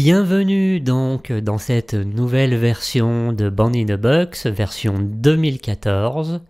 Bienvenue donc dans cette nouvelle version de Band in a Box, version 2014,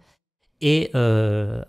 et euh,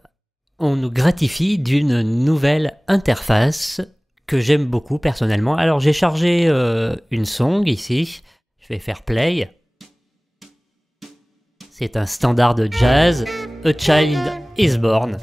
on nous gratifie d'une nouvelle interface que j'aime beaucoup personnellement. Alors j'ai chargé euh, une song ici, je vais faire play. C'est un standard de jazz, A Child is Born.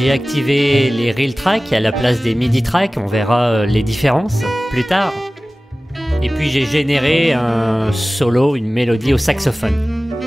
J'ai activé les Real Tracks à la place des MIDI tracks, on verra euh, les différences plus tard. Et puis j'ai généré un solo, une mélodie au saxophone.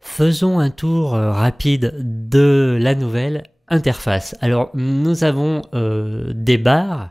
Faisons un tour euh, rapide de la nouvelle interface. Alors nous avons euh, des barres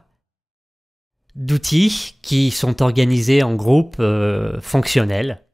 d'outils qui sont organisés en groupes euh, fonctionnels.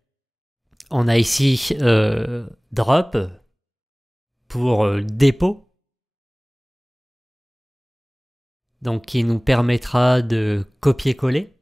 On a ici euh, drop pour euh, dépôt, donc qui nous permettra de copier-coller.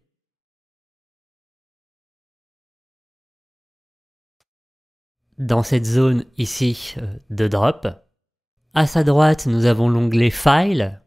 Dans cette zone ici de drop, à sa droite nous avons l'onglet File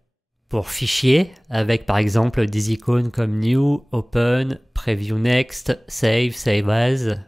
pour fichiers, avec par exemple des icônes comme New, Open, Preview Next, Save, Save As,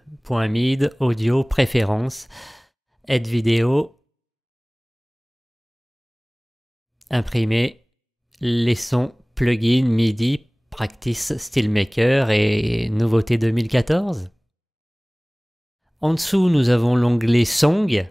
.mid, Audio, Préférences, Aide Vidéo, Imprimer, les sons, Plugin, MIDI, Practice StillMaker et Nouveauté 2014. En dessous, nous avons l'onglet Song,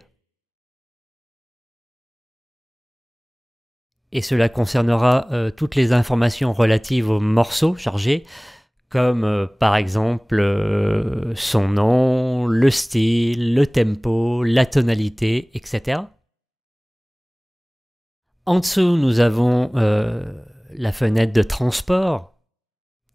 et cela concernera euh, toutes les informations relatives au morceau chargé, comme euh, par exemple euh, son nom, le style, le tempo, la tonalité, etc. En dessous, nous avons la fenêtre de transport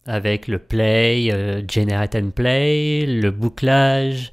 avec le play, generate and play, le bouclage,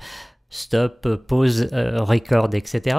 stop, pause, record, etc.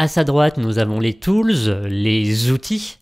À sa droite, nous avons les tools, les outils,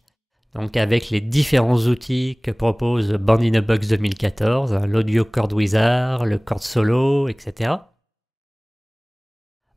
donc avec les différents outils que propose Band in a Box 2014, hein, l'Audio Chord Wizard, le Chord Solo, etc.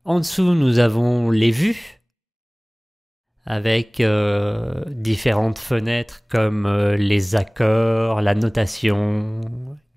En dessous, nous avons les vues, avec euh, différentes fenêtres comme euh, les accords, la notation,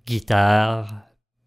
guitare,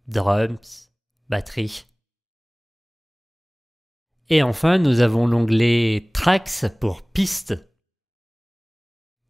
drums, batterie. Et enfin, nous avons l'onglet Tracks pour pistes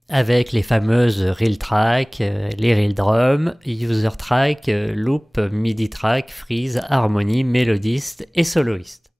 avec les fameuses Reel Track, euh, les Reel Drum, User Track, euh, Loop, MIDI Track, Freeze, Harmonie, Mélodiste et Soloiste.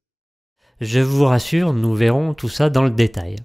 Je vous rassure, nous verrons tout ça dans le détail.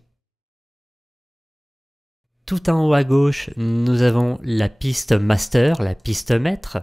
Tout en haut à gauche, nous avons la piste master, la piste maître,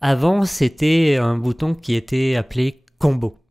Avant, c'était un bouton qui était appelé combo.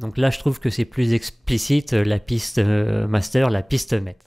Donc là, je trouve que c'est plus explicite la piste euh, master, la piste maître.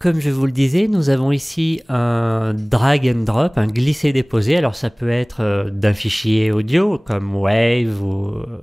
Comme je vous le disais, nous avons ici un drag and drop, un glisser-déposer. Alors ça peut être euh, d'un fichier audio comme Wave ou euh,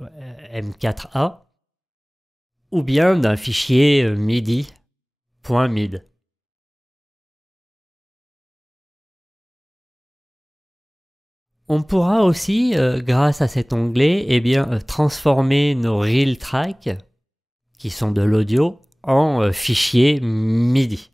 M4A, ou bien d'un fichier MIDI, .mid. On pourra aussi, euh, grâce à cet onglet, eh bien, euh, transformer nos real tracks, qui sont de l'audio, en euh, fichiers MIDI.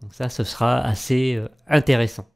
Donc ça, ce sera assez intéressant.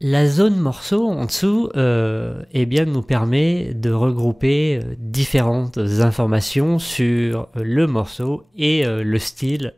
La zone morceau en dessous eh bien, nous permet de regrouper différentes informations sur le morceau et le style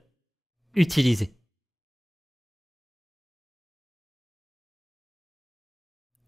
utilisé.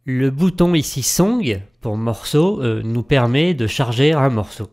Le bouton ici Song pour morceau euh, nous permet de charger un morceau.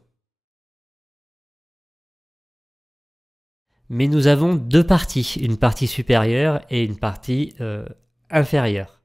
Mais nous avons deux parties, une partie supérieure et une partie euh, inférieure.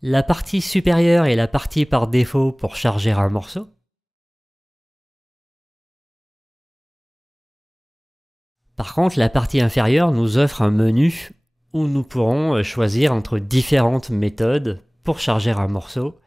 La partie supérieure est la partie par défaut pour charger un morceau. Par contre, la partie inférieure nous offre un menu où nous pourrons euh, choisir entre différentes méthodes pour charger un morceau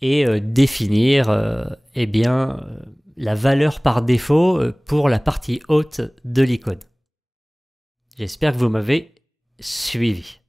et euh, définir euh, eh bien, la valeur par défaut pour la partie haute de l'icône. J'espère que vous m'avez suivi.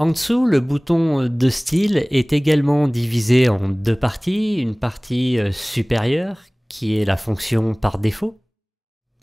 En dessous, le bouton de style est également divisé en deux parties. Une partie supérieure qui est la fonction par défaut.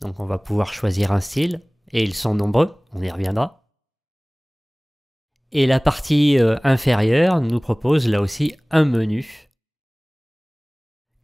Donc on va pouvoir choisir un style et ils sont nombreux, on y reviendra. Et la partie euh, inférieure nous propose là aussi un menu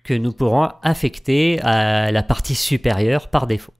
que nous pourrons affecter à la partie supérieure par défaut.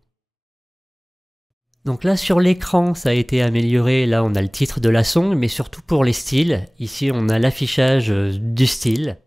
Donc là sur l'écran ça a été amélioré, là on a le titre de la song, mais surtout pour les styles. Ici on a l'affichage euh, du style,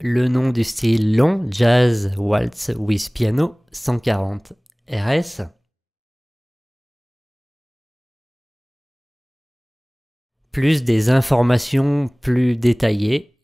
le nom du style long, Jazz Waltz with Piano 140 RS. plus des informations plus détaillées,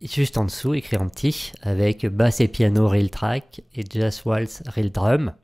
juste en dessous, écrit en petit, avec basse et piano real track et jazz waltz real drum.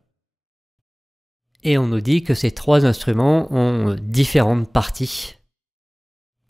Et on nous dit que ces trois instruments ont différentes parties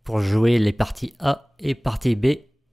pour jouer les parties A et partie B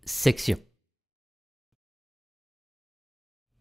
section.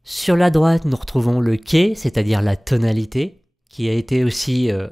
Sur la droite, nous retrouvons le key, c'est-à-dire la tonalité, qui a été aussi euh,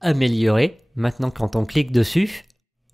améliorée. Maintenant, quand on clique dessus,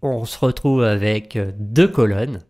on se retrouve avec deux colonnes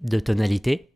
de tonalité.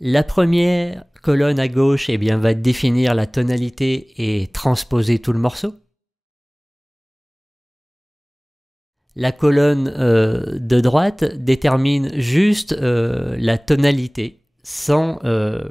La première colonne à gauche eh bien, va définir la tonalité et transposer tout le morceau. La colonne euh, de droite détermine juste euh, la tonalité sans euh,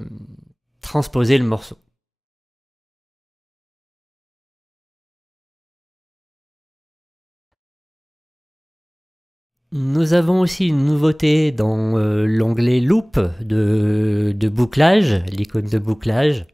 transposer le morceau. Nous avons aussi une nouveauté dans euh, l'onglet Loop de, bouclage, l'icône de bouclage.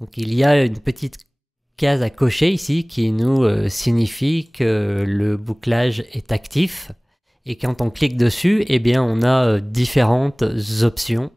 Donc il y a une petite case à cocher ici qui nous euh, signifie que le bouclage est actif. Et quand on clique dessus, eh bien on a euh, différentes options,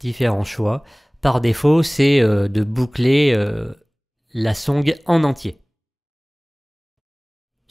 différents choix. Par défaut, c'est de boucler la song en entier.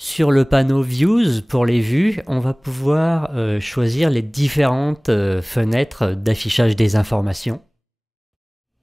Sur le panneau Views, pour les vues, on va pouvoir euh, choisir les différentes euh, fenêtres d'affichage des informations,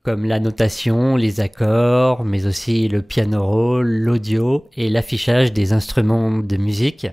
comme la notation, les accords, mais aussi le piano roll, l'audio et l'affichage des instruments de musique,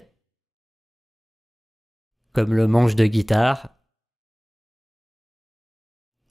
comme le manche de guitare,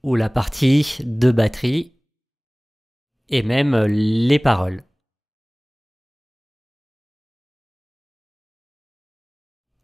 ou la partie de batterie, et même les paroles.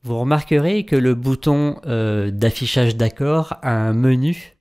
Vous remarquerez que le bouton euh, d'affichage d'accord a un menu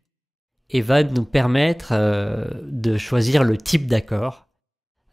et va nous permettre euh, de choisir le type d'accord.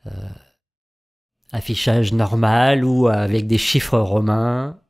Euh, affichage normal ou avec des chiffres romains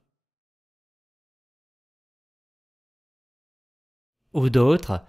ou d'autres.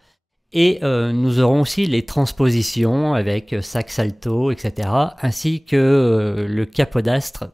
Et nous aurons aussi les transpositions avec sax alto, etc. ainsi que le capodastre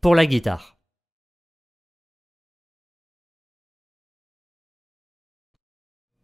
pour la guitare.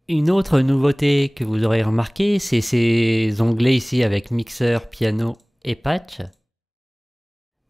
Une autre nouveauté que vous aurez remarqué, c'est ces onglets ici avec mixeur, piano et patch.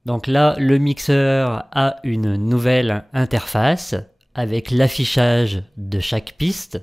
Donc là, le mixeur a une nouvelle interface avec l'affichage de chaque piste.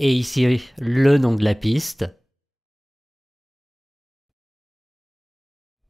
Et ici, le nom de la piste.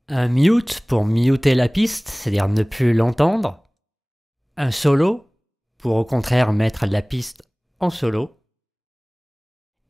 Un mute pour muter la piste, c'est-à-dire ne plus l'entendre. Un solo pour au contraire mettre la piste en solo.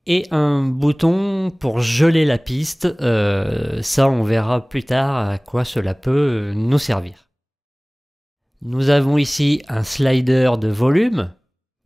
Et un bouton pour geler la piste, euh, ça on verra plus tard à quoi cela peut nous servir. Nous avons ici un slider de volume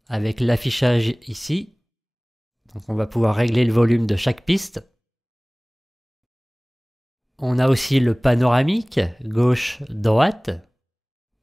avec l'affichage ici. Donc on va pouvoir régler le volume de chaque piste. On a aussi le panoramique gauche-droite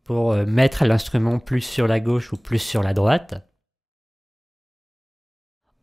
pour euh, mettre l'instrument plus sur la gauche ou plus sur la droite.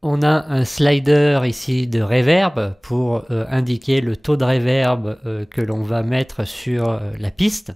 On a un slider ici de reverb pour euh, indiquer le taux de reverb euh, que l'on va mettre sur euh, la piste.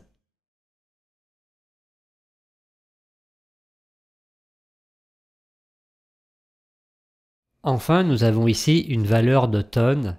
Enfin, nous avons ici une valeur de tonnes.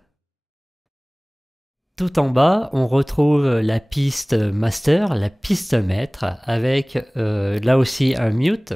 Tout en bas, on retrouve la piste master, la piste maître, avec là aussi un mute.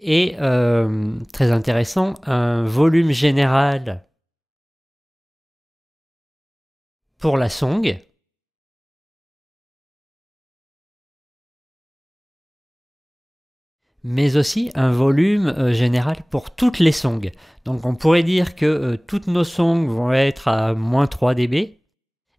Et euh, très intéressant, un volume général pour la song. mais aussi un volume euh, général pour toutes les songs. Donc on pourrait dire que euh, toutes nos songs vont être à moins 3 dB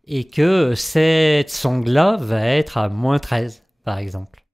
et que cette song-là va être à moins 13 par exemple.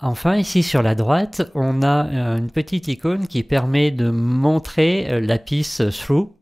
Enfin ici sur la droite, on a euh, une petite icône qui permet de montrer la piste through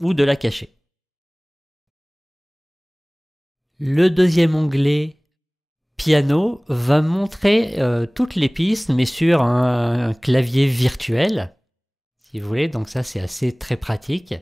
ou de la cacher. Le deuxième onglet piano va montrer euh, toutes les pistes, mais sur un, clavier virtuel, si vous voulez. Donc ça, c'est assez très pratique.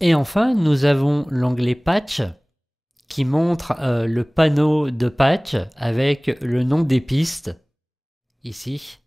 Et enfin, nous avons l'onglet Patch montre euh, le panneau de patch avec le nom des pistes, ici,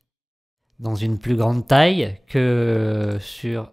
dans une plus grande taille que sur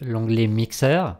l'onglet Mixer.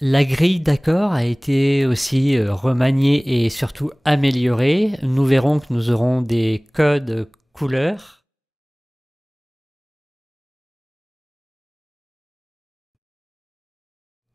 La grille d'accord a été aussi euh, remaniée et surtout améliorée. Nous verrons que nous aurons des codes couleurs.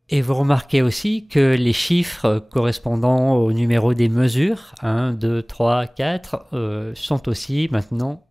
Et vous remarquez aussi que les chiffres correspondant au numéro des mesures, 1, 2, 3, 4, sont aussi maintenant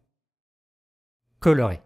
colorés.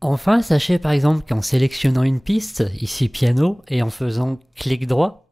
Enfin, sachez par exemple qu'en sélectionnant une piste, ici piano, et en faisant clic droit,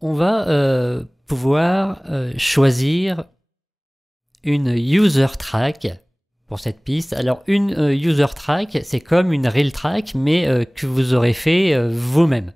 on va euh, pouvoir euh, choisir une user track cette piste. Alors une euh, user track, c'est comme une real track, mais que vous aurez fait vous-même.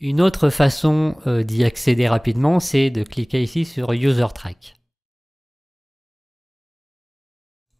Une autre façon d'y accéder rapidement, c'est de cliquer ici sur user track.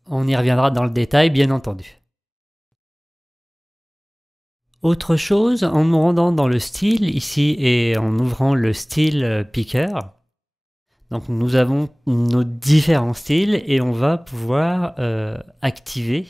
On y reviendra dans le détail, bien entendu. Autre chose, en nous rendant dans le style ici et en ouvrant le style euh, picker, donc nous avons nos différents styles et on va pouvoir euh, activer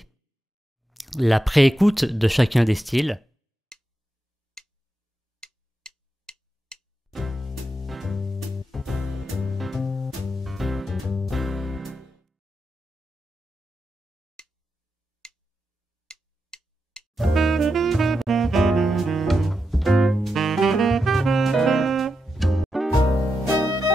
la préécoute de chacun des styles.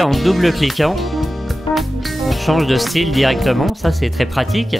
En double cliquant, on change de style directement, ça c'est très pratique.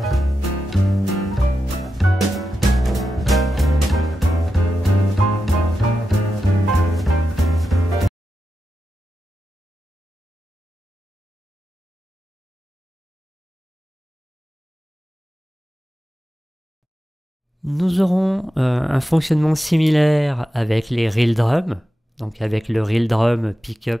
Nous aurons euh, un fonctionnement similaire avec les real drums, donc avec le real drum pickup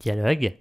dialogue.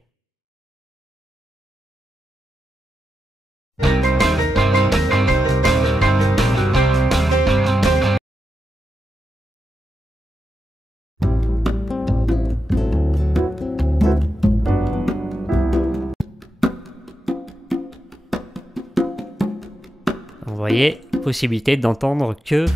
Vous voyez, possibilité d'entendre que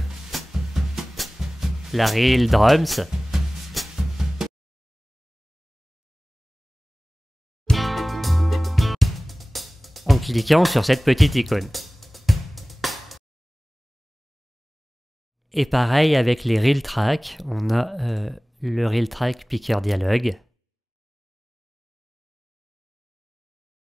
la real drums. En cliquant sur cette petite icône. Et pareil avec les real tracks, on a euh, le real track picker dialogue.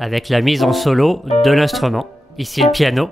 Avec la mise en solo de l'instrument. Ici le piano.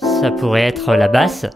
Ça pourrait être la basse.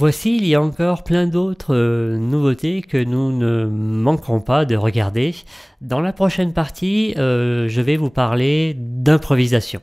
Voici, il y a encore plein d'autres euh, nouveautés que nous ne manquerons pas de regarder. Dans la prochaine partie, euh, je vais vous parler d'improvisation.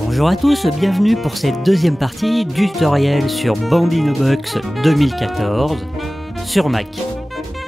Bonjour à tous, bienvenue pour cette deuxième partie du tutoriel sur Bandinobox 2014 sur Mac.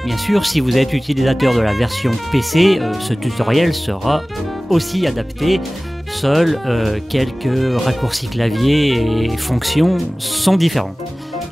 Bien sûr, si vous êtes utilisateur de la version PC, euh, ce tutoriel sera aussi adapté. Seuls euh, quelques raccourcis clavier et fonctions sont différents.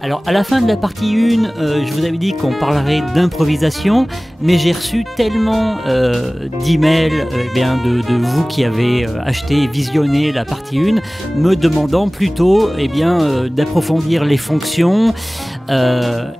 Alors à la fin de la partie 1, euh, je vous avais dit qu'on parlerait d'improvisation, mais j'ai reçu tellement euh, d'emails eh bien, de, vous qui avez acheté et visionné la partie 1, me demandant plutôt eh bien, d'approfondir les fonctions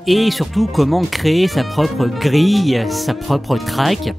et surtout comment créer sa propre grille, sa propre track.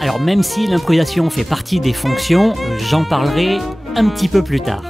Alors même si l'improvisation fait partie des fonctions, j'en parlerai un petit peu plus tard.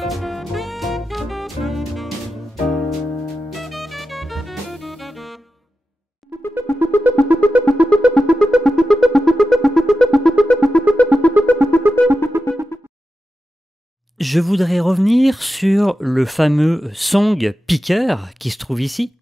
Je voudrais revenir sur le fameux song picker qui se trouve ici.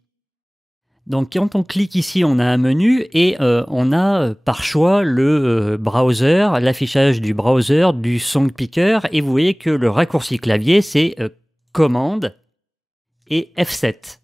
Donc quand on clique ici, on a un menu et euh, on a euh, par choix le euh, browser, l'affichage du browser, du song picker et vous voyez que le raccourci clavier c'est commande et F7.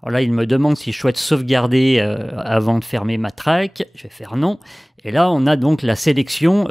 Alors là, il me demande si je souhaite sauvegarder avant de fermer ma track. Je vais faire non. Et là, on a donc la sélection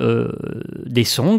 des songs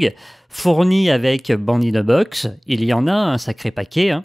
fournis avec Box. Il y en a un sacré paquet. Hein.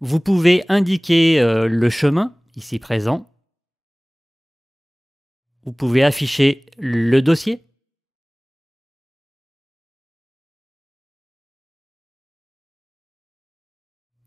Vous pouvez indiquer euh, le chemin, ici présent. Vous pouvez afficher le dossier.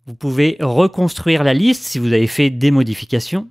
Vous pouvez reconstruire la liste si vous avez fait des modifications.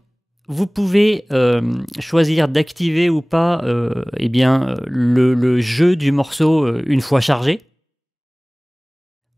Vous pouvez euh, choisir d'activer ou pas euh, eh bien, le, le, jeu du morceau une fois chargé.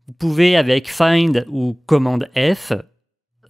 Vous pouvez avec Find ou commande F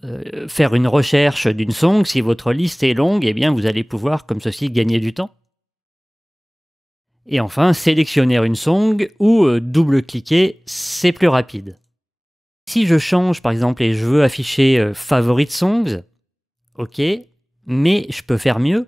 euh, faire une recherche d'une song. Si votre liste est longue, eh bien vous allez pouvoir comme ceci gagner du temps. Et enfin, sélectionner une song ou euh, double-cliquer, c'est plus rapide. Si je change par exemple et je veux afficher euh, favorite songs, ok, mais je peux faire mieux.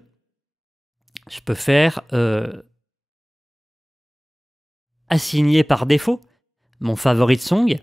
Je peux faire assigner par défaut mon favorite song.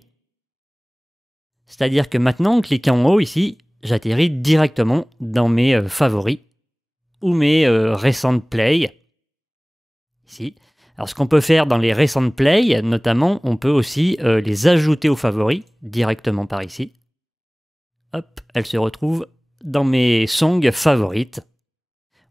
C'est-à-dire que maintenant, en cliquant en haut ici, j'atterris directement dans mes euh, favoris ou mes euh, récentes plays. Ici. Alors ce qu'on peut faire dans les récentes plays, notamment, on peut aussi euh, les ajouter aux favoris directement par ici. Hop, elles se retrouvent dans mes songs favorites.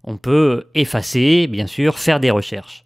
On peut effacer, bien sûr, faire des recherches.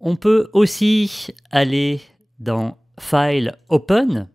On peut aussi aller dans File Open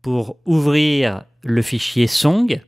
pour ouvrir le fichier Song.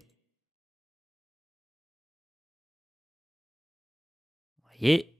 voyez,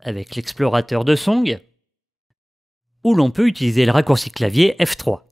avec l'explorateur de Song, où l'on peut utiliser le raccourci clavier F3.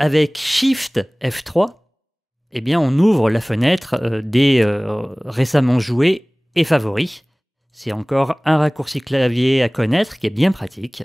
Avec Shift F3, eh bien, on ouvre la fenêtre euh, des euh, récemment joués et favoris. C'est encore un raccourci clavier à connaître qui est bien pratique.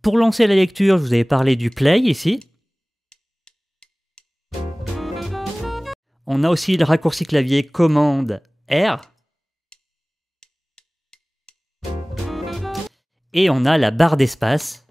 Pour lancer la lecture, je vous avais parlé du play ici. On a aussi le raccourci clavier commande R. Et on a la barre d'espace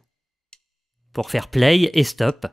pour faire play et stop.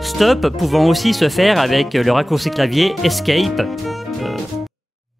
Stop pouvant aussi se faire avec le raccourci clavier Escape, euh,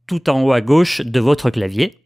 tout en haut à gauche de votre clavier.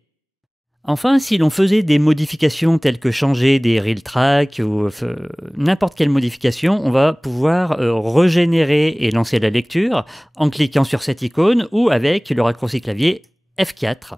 Enfin, si l'on faisait des modifications telles que changer des reel tracks ou euh, n'importe quelle modification, on va pouvoir euh, régénérer et lancer la lecture en cliquant sur cette icône ou avec le raccourci clavier F4.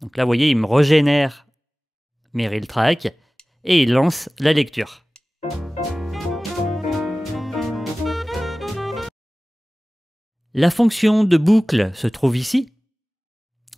Donc là, vous voyez, il me régénère mes reel tracks et il lance la lecture. La fonction de boucle se trouve ici.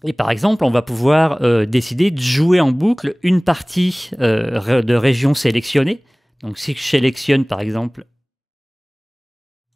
Et par exemple, on va pouvoir euh, décider de jouer en boucle une partie euh, de région sélectionnée. Donc si je sélectionne par exemple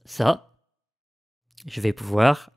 ça, je vais pouvoir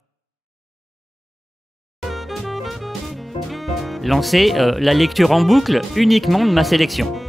lancer euh, la lecture en boucle uniquement de ma sélection.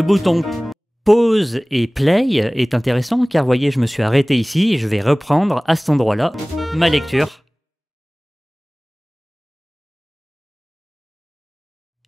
Le bouton pause et play est intéressant car voyez je me suis arrêté ici et je vais reprendre à cet endroit là ma lecture.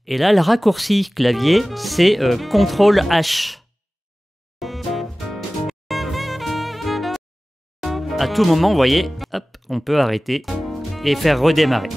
Et là le raccourci clavier c'est euh, CTRL H. À tout moment vous voyez hop, on peut arrêter et faire redémarrer.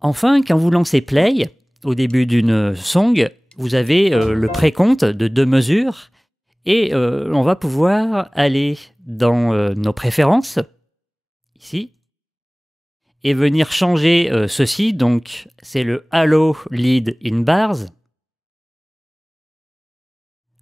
Enfin quand vous lancez play au début d'une song vous avez euh, le précompte de deux mesures et euh, on va pouvoir aller dans euh, nos préférences, ici, et venir changer ceci. Donc c'est le Halo Lead in Bars.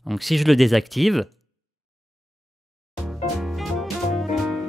Donc si je le désactive,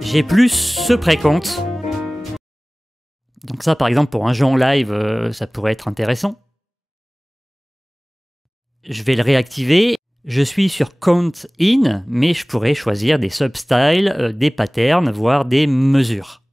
j'ai plus ce précompte. Donc ça par exemple pour un jeu en live, ça pourrait être intéressant je vais le réactiver. Je suis sur Count In, mais je pourrais choisir des substyles, euh, des patterns, voire des mesures.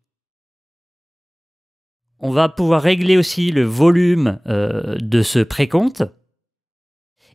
On va pouvoir régler aussi le volume euh, de ce précompte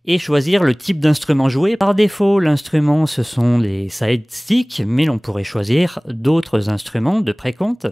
et choisir le type d'instrument joué. Par défaut, l'instrument ce sont les side sticks, mais l'on pourrait choisir d'autres instruments de précompte.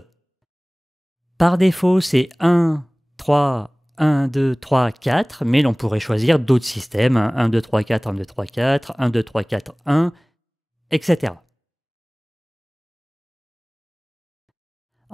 Par défaut, c'est 1, 3, 1, 2, 3, 4, mais l'on pourrait choisir d'autres systèmes, 1, 2, 3, 4, 1, 2, 3, 4, 1, 2, 3, 4, 1, etc.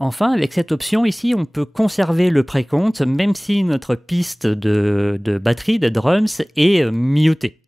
Enfin, avec cette option ici, on peut conserver le précompte même si notre piste de, de batterie, de drums, est euh, mutée.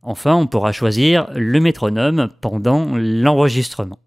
Enfin, on pourra choisir le métronome pendant l'enregistrement.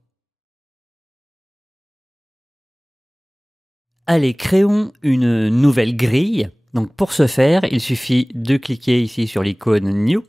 Allez, créons une nouvelle grille. Donc pour ce faire, il suffit de cliquer ici sur l'icône New.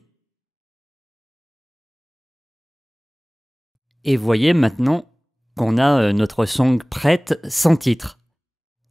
Et voyez maintenant qu'on a euh, notre song prête sans titre.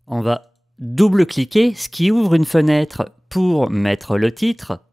On va double-cliquer, ce qui ouvre une fenêtre pour mettre le titre.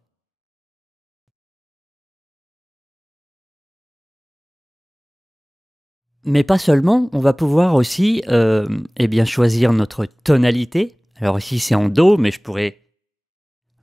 Mais pas seulement, on va pouvoir aussi euh, eh bien, choisir notre tonalité. Alors ici c'est en Do, mais je pourrais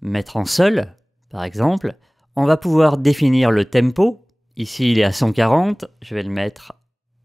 mettre en Sol, par exemple. On va pouvoir définir le tempo. Ici il est à 140, je vais le mettre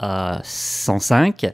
à 105.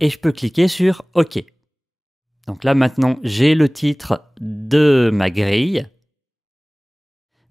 Et je peux cliquer sur OK. Donc là maintenant j'ai le titre de ma grille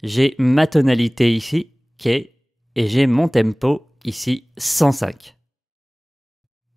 j'ai ma tonalité ici, est, et j'ai mon tempo ici, 105.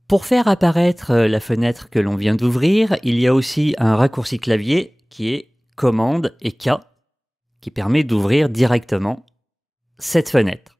Pour faire apparaître euh, la fenêtre que l'on vient d'ouvrir, il y a aussi un raccourci clavier qui est commande et K, qui permet d'ouvrir directement cette fenêtre.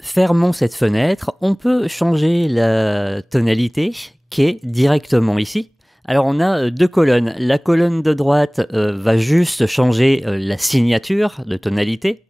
Fermons cette fenêtre, on peut changer la tonalité qui directement ici. Alors on a euh, deux colonnes. La colonne de droite euh, va juste changer euh, la signature de tonalité.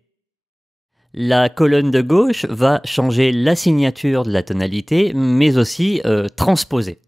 La colonne de gauche va changer la signature de la tonalité, mais aussi transposer.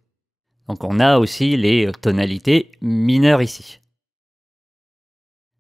Donc on a aussi les tonalités mineures ici.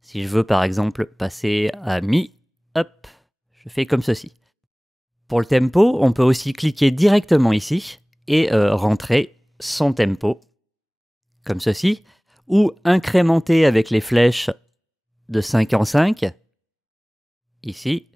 Si je veux par exemple passer à Mi, hop, je fais comme ceci. Pour le tempo, on peut aussi cliquer directement ici et rentrer son tempo comme ceci, ou incrémenter avec les flèches de 5 en 5, ici,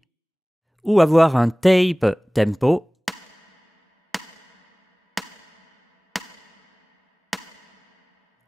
ou avoir un tape tempo.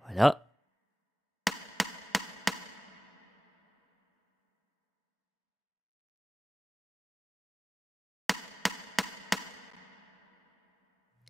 Voilà.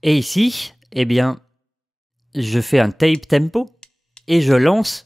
Et ici, eh bien, je fais un tape tempo et je lance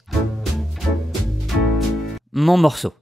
mon morceau.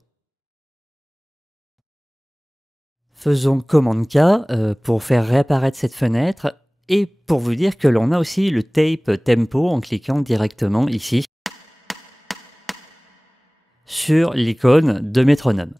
Faisons commande K euh, pour faire réapparaître cette fenêtre et pour vous dire que l'on a aussi le tape tempo en cliquant directement ici sur l'icône de métronome.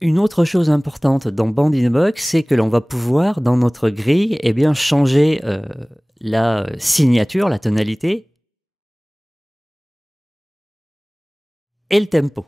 Une autre chose importante dans Band c'est que l'on va pouvoir, dans notre grille, eh bien, changer euh, la signature, la tonalité, et le tempo.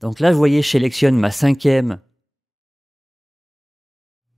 Donc là, vous voyez, je sélectionne ma cinquième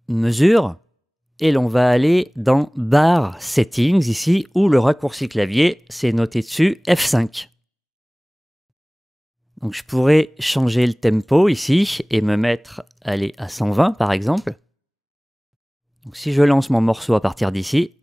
mesure, et l'on va aller dans Bar Settings, ici, où le raccourci clavier, c'est noté dessus F5. Donc je pourrais changer le tempo ici et me mettre à 120 par exemple. Donc si je lance mon morceau à partir d'ici,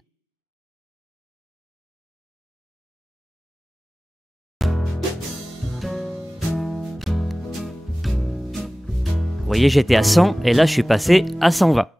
Vous voyez, j'étais à 100 et là je suis passé à 120.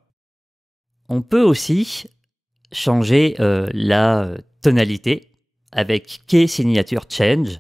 On peut aussi changer euh, la tonalité avec Key Signature Change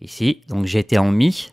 ici. Donc j'étais en Mi.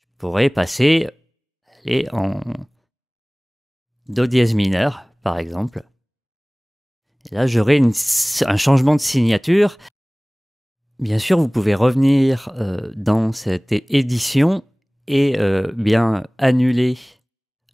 Je pourrais passer en Do dièse mineur, par exemple. Là, j'aurai un changement de signature. Bien sûr, vous pouvez revenir euh, dans cette édition et euh, bien annuler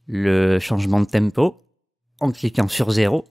le changement de tempo en cliquant sur 0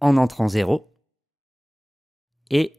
en entrant 0 et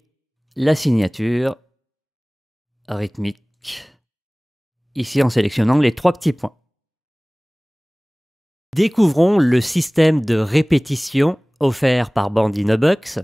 la signature rythmique ici en sélectionnant les trois petits points. Découvrons le système de répétition offert par Bandinobox.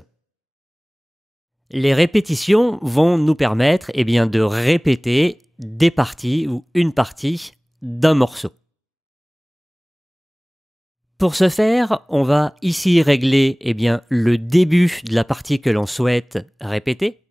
Les répétitions vont nous permettre eh de répéter des parties ou une partie d'un morceau. Pour ce faire, on va ici régler eh bien, le début de la partie que l'on souhaite répéter.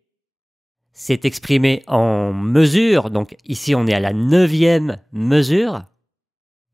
C'est exprimé en mesure, donc ici on est à la neuvième mesure,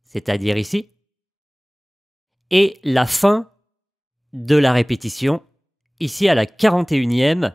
c'est-à-dire ici. Et la fin de la répétition, ici à la 41e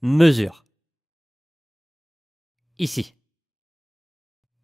mesure. Ici.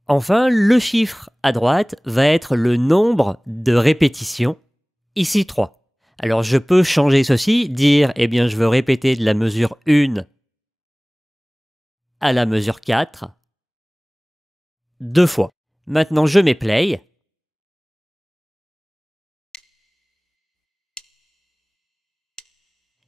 Enfin, le chiffre à droite va être le nombre de répétitions, ici 3. Alors je peux changer ceci, dire eh bien je veux répéter de la mesure 1 à la mesure 4 deux fois. Maintenant je mets play.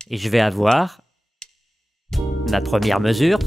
Et je vais avoir ma première mesure,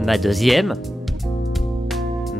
ma deuxième,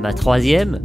ma troisième,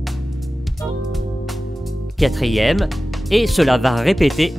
quatrième, et cela va répéter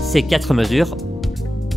ces quatre mesures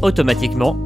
automatiquement.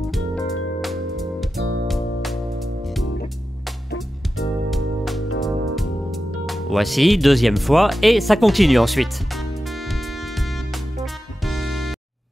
Voici, deuxième fois, et ça continue ensuite.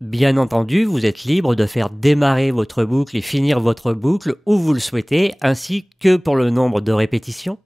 Bien entendu, vous êtes libre de faire démarrer votre boucle et finir votre boucle où vous le souhaitez, ainsi que pour le nombre de répétitions.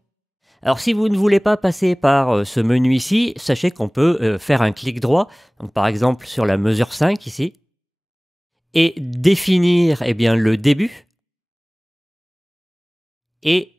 Alors si vous ne voulez pas passer par euh, ce menu ici, sachez qu'on peut euh, faire un clic droit, donc par exemple sur la mesure 5 ici, et définir eh bien, le début. Et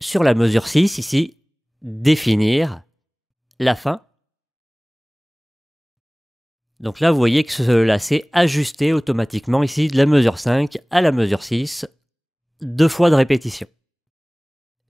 sur la mesure 6 ici, définir la fin. Donc là, vous voyez que cela s'est ajusté automatiquement ici de la mesure 5 à la mesure 6, deux fois de répétition.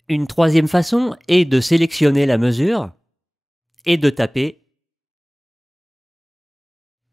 Une troisième façon est de sélectionner la mesure et de taper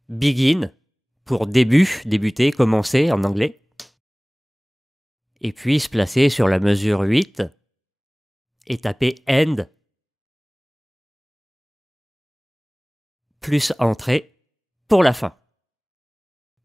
Begin pour début, débuter, commencer en anglais. Et puis se placer sur la mesure 8 et taper End plus entrée pour la fin.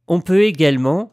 On peut également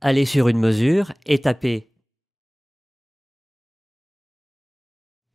aller sur une mesure et taper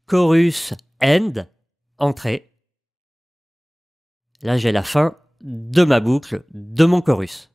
chorus end, entrée. Là, j'ai la fin de ma boucle, de mon chorus.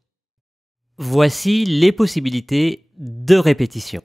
Voici les possibilités de répétition.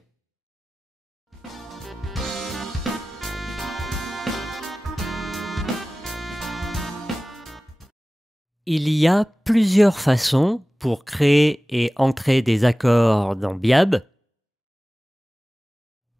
Il y a plusieurs façons pour créer et entrer des accords dans Biab.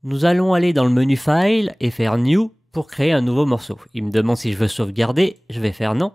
Nous allons aller dans le menu File et faire New pour créer un nouveau morceau. Il me demande si je veux sauvegarder, je vais faire non.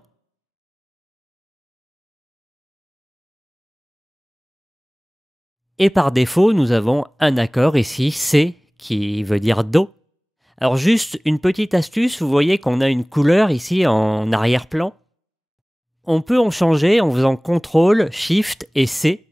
Et par défaut, nous avons un accord ici, C, qui veut dire Do. Alors juste une petite astuce, vous voyez qu'on a une couleur ici en arrière-plan. On peut en changer en faisant CTRL, SHIFT et C.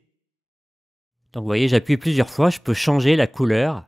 Donc vous voyez, j'appuie plusieurs fois, je peux changer la couleur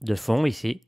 de fond ici.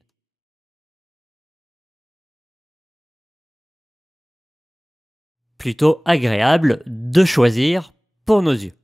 Plutôt agréable de choisir pour nos yeux.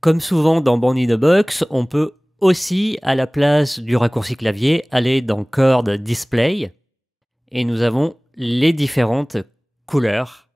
Comme souvent dans Bandy the Box, on peut aussi, à la place du raccourci clavier, aller dans Chord Display et nous avons les différentes couleurs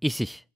ici.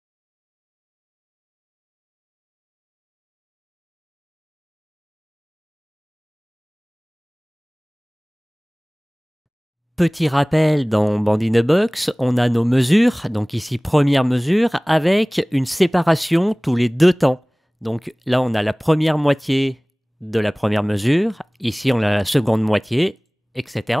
Petit rappel dans Bandine Box, on a nos mesures, donc ici première mesure, avec une séparation tous les deux temps. Donc là on a la première moitié de la première mesure, ici on a la seconde moitié, etc.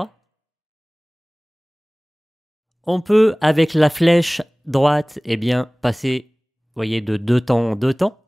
On peut avec la flèche droite eh bien, passer voyez, de deux temps en deux temps.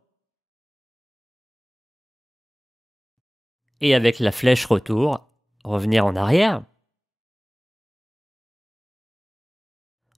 Et avec la flèche retour, revenir en arrière.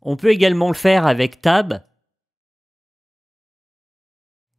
On peut également le faire avec Tab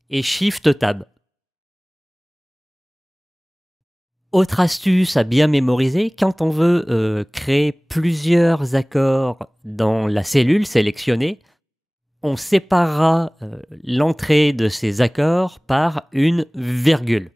et Shift Tab. Autre astuce à bien mémoriser, quand on veut euh, créer plusieurs accords dans la cellule sélectionnée, on séparera euh, l'entrée de ces accords par une virgule.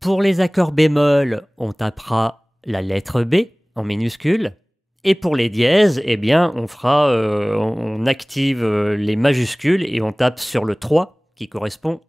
Pour les accords bémol, on tapera la lettre B en minuscule. Et pour les dièses, eh bien, on fera, euh, on active euh, les majuscules et on tape sur le 3 qui correspond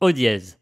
au dièse.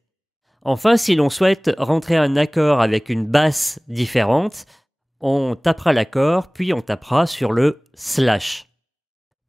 Enfin, si l'on souhaite rentrer un accord avec une basse différente, on tapera l'accord, puis on tapera sur le slash.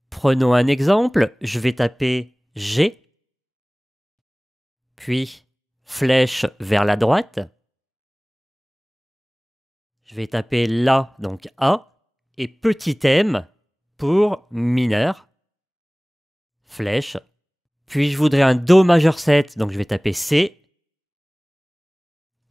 Prenons un exemple, je vais taper G, puis flèche vers la droite, je vais taper La, donc A, et petit M pour mineur, flèche. Puis je voudrais un Do majeur 7, donc je vais taper C,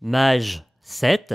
Maj 7,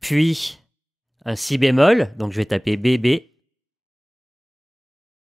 puis un Si bémol, donc je vais taper BB,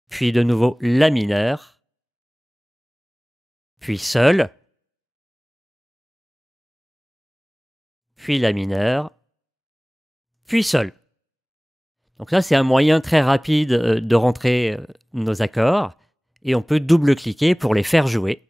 puis de nouveau La mineur, puis Sol, puis la mineure, puis sol. Donc ça, c'est un moyen très rapide euh, de rentrer euh, nos accords, et on peut double-cliquer pour les faire jouer.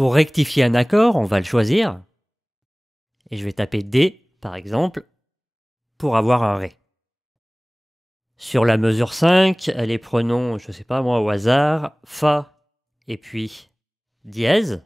Pour rectifier un accord, on va le choisir. Et je vais taper D, par exemple, pour avoir un Ré. Sur la mesure 5, les pronoms, je sais pas moi, au hasard, Fa et puis dièse.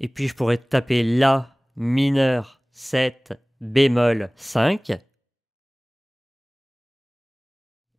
Et puis je pourrais taper La mineur 7 bémol 5.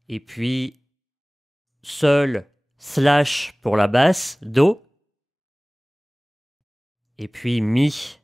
Et puis Sol slash pour la basse, Do et puis Mi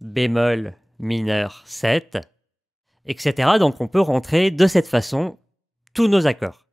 bémol mineur 7, etc. Donc on peut rentrer de cette façon tous nos accords.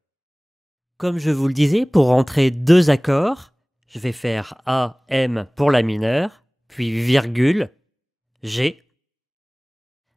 Comme je vous le disais, pour rentrer deux accords, je vais faire A, M pour la mineure, puis virgule, G.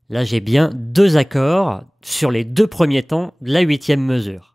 Là j'ai bien deux accords sur les deux premiers temps de la huitième mesure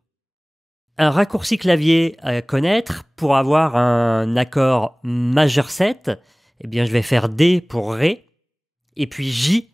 un raccourci clavier à connaître pour avoir un accord majeur 7 eh bien je vais faire D pour Ré, et puis J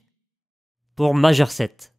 pour majeur 7.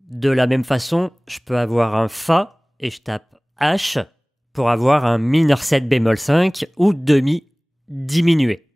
De la même façon, je peux avoir un Fa et je tape H pour avoir un mineur 7 bémol 5 ou demi diminué.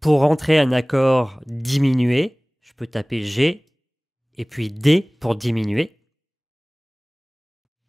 Pour rentrer un accord diminué, je peux taper G et puis D pour diminuer.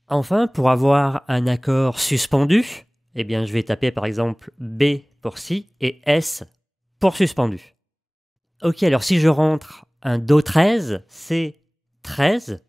Enfin, pour avoir un accord suspendu, eh bien, je vais taper par exemple B pour Si et S pour suspendu. Ok, alors si je rentre un Do 13, C 13,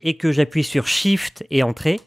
et que j'appuie sur Shift et Entrée,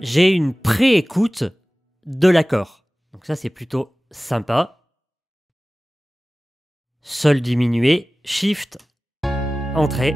j'ai une pré-écoute de l'accord. Donc ça c'est plutôt sympa. Sol diminué, Shift, Entrée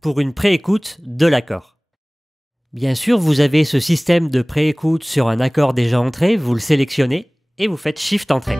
pour une pré-écoute de l'accord. Bien sûr, vous avez ce système de pré-écoute sur un accord déjà entré, vous le sélectionnez et vous faites Shift Entrée.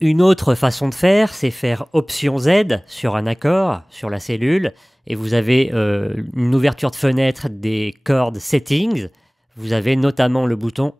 Une autre façon de faire, c'est faire Option Z sur un accord, sur la cellule, et vous avez euh, une ouverture de fenêtre des cordes Settings. Vous avez notamment le bouton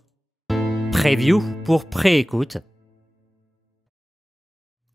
Preview pour pré-écoute.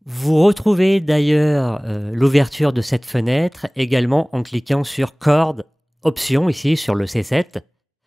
Vous retrouvez d'ailleurs euh, l'ouverture de cette fenêtre également en cliquant sur Corde Option ici sur le C7.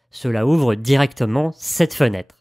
Cela ouvre directement cette fenêtre.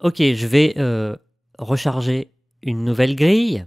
Ok, je vais euh, recharger une nouvelle grille.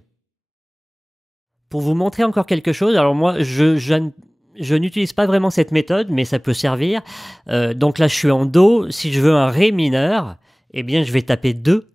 Pour vous montrer encore quelque chose, alors moi je, n'utilise pas vraiment cette méthode, mais ça peut servir. Euh, donc là je suis en Do, si je veux un Ré mineur, eh bien je vais taper 2,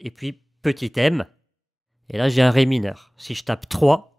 et puis petit M, et là j'ai un Ré mineur. Si je tape 3,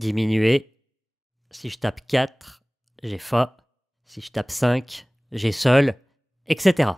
diminuer, si je tape 4, j'ai Fa, si je tape 5, j'ai Sol, etc.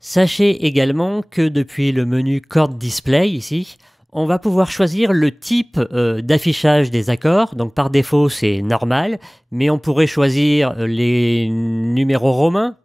Sachez également que depuis le menu Chord Display ici, on va pouvoir choisir le type euh, d'affichage des accords. Donc par défaut c'est normal, mais on pourrait choisir euh, les numéros romains,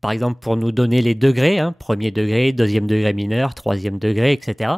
par exemple pour nous donner les degrés, hein, premier degré, deuxième degré mineur, troisième degré, etc.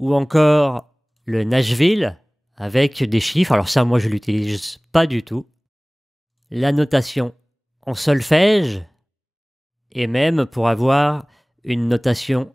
Ou encore le Nashville avec des chiffres. Alors ça moi je l'utilise pas du tout la notation en solfège et même pour avoir une notation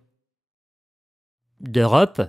d'Europe.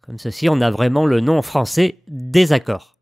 Comme ceci, on a vraiment le nom en français des accords.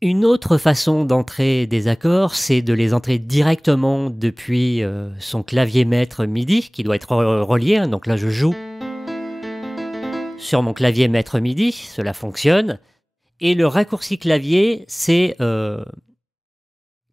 Une autre façon d'entrer des accords, c'est de les entrer directement depuis euh, son clavier maître MIDI, qui doit être relié. Hein. Donc là, je joue sur mon clavier maître MIDI, cela fonctionne. Et le raccourci clavier, c'est euh,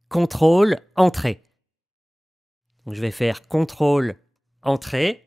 contrôle entrée. je vais faire contrôle entrée.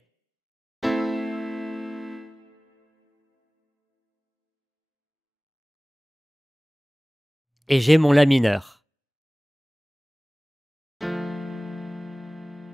Et j'ai mon La mineur.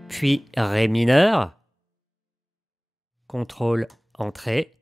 Puis Ré mineur. Contrôle entrée.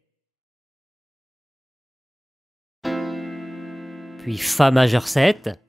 Puis Fa majeur 7,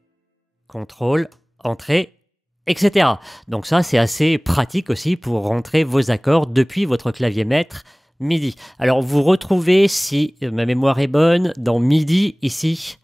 contrôle, entrée, etc. Donc ça, c'est assez pratique aussi pour rentrer vos accords depuis votre clavier maître MIDI. Alors vous retrouvez, si ma mémoire est bonne, dans MIDI ici,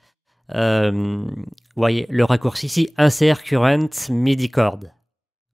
euh, voyez le raccourci ici, Insert Current MIDI Chord.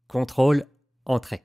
Contrôle, entrée.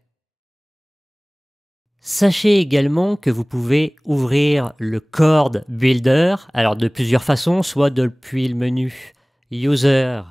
Sachez également que vous pouvez ouvrir le Chord Builder, alors de plusieurs façons, soit depuis le menu User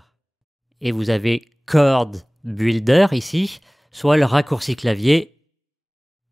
et vous avez Chord Builder ici, soit le raccourci clavier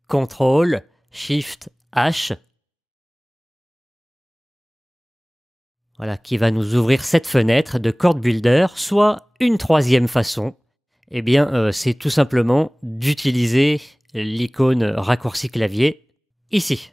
CTRL Shift H. Voilà, qui va nous ouvrir cette fenêtre de Chord Builder, soit une troisième façon, eh bien, euh, c'est tout simplement d'utiliser l'icône raccourci clavier ici.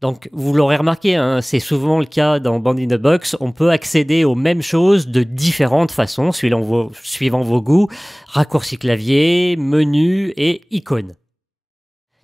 Donc vous l'aurez remarqué, hein, c'est souvent le cas dans Band Box, on peut accéder aux mêmes choses de différentes façons suivant vos, goûts, raccourci clavier, menu et icône.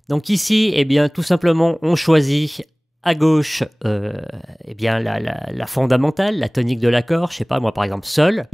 Donc ici, eh bien, tout simplement, on choisit à gauche euh, eh bien, la, fondamentale, la tonique de l'accord, je sais pas, moi par exemple Sol.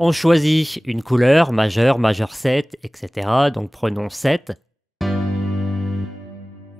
On choisit une couleur, majeur, majeur 7, etc. Donc prenons 7.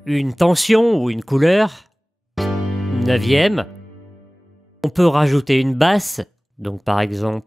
Une tension ou une couleur, neuvième. On peut rajouter une basse, donc par exemple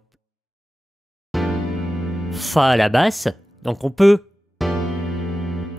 Fa à la basse. Donc on peut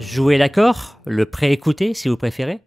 jouer l'accord, le préécouter si vous préférez.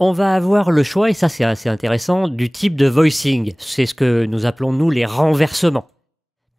On va avoir le choix, et ça c'est assez intéressant, du type de voicing. C'est ce que nous appelons nous les renversements.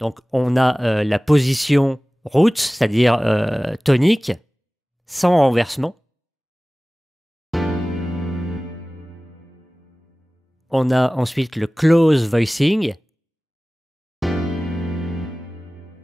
Donc on a euh, la position root, c'est-à-dire euh, tonique, sans renversement. On a ensuite le close voicing.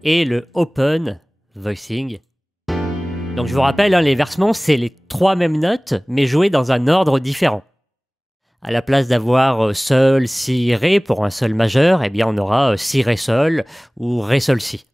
et le open voicing. Donc je vous rappelle, hein, les versements, c'est les trois mêmes notes, mais jouées dans un ordre différent. À la place d'avoir euh, sol, si, ré pour un sol majeur, eh bien on aura euh, si, ré, sol ou ré, sol, si.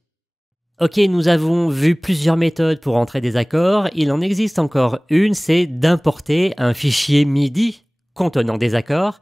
Ok, nous avons vu plusieurs méthodes pour entrer des accords. Il en existe encore une, c'est d'importer un fichier MIDI contenant des accords.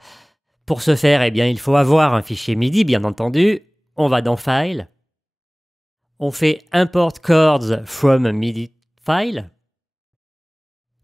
Pour ce faire, eh il faut avoir un fichier MIDI, bien entendu. On va dans File. On fait Import Chords from MIDI File.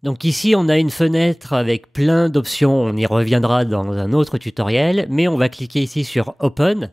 Donc ici, on a une fenêtre avec plein d'options, on y reviendra dans un autre tutoriel, mais on va cliquer ici sur Open.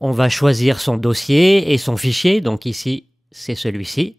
On va choisir son dossier et son fichier, donc ici, c'est celui-ci.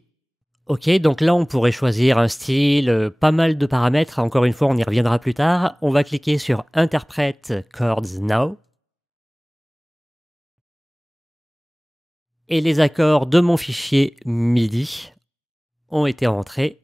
Ok, donc là, on pourrait choisir un style, euh, pas mal de paramètres, encore une fois, on y reviendra plus tard. On va cliquer sur Interpret Chords Now. et les accords de mon fichier MIDI ont été rentrés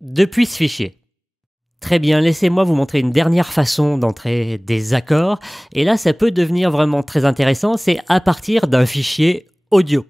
depuis ce fichier. Très bien, laissez-moi vous montrer une dernière façon d'entrer des accords. Et là, ça peut devenir vraiment très intéressant, c'est à partir d'un fichier audio.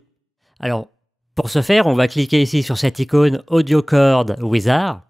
Alors, pour ce faire, on va cliquer ici sur cette icône Audio Chord Wizard.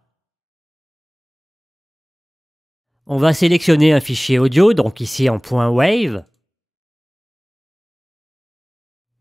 On va sélectionner un fichier audio, donc ici en .wave.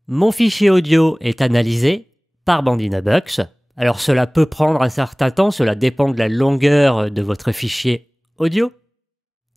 Mon fichier audio est analysé par Bandinabox. Alors cela peut prendre un certain temps, cela dépend de la longueur de votre fichier audio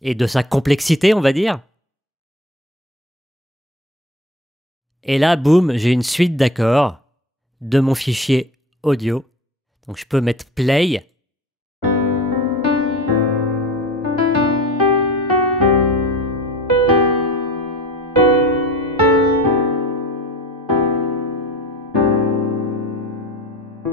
et de sa complexité, on va dire. Et là, boum, j'ai une suite d'accords de mon fichier audio. Donc je peux mettre play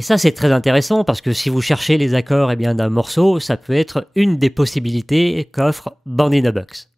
Et ça, c'est très intéressant parce que si vous cherchez les accords eh d'un morceau, ça peut être une des possibilités qu'offre Box.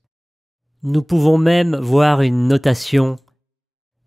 Nous pouvons même voir une notation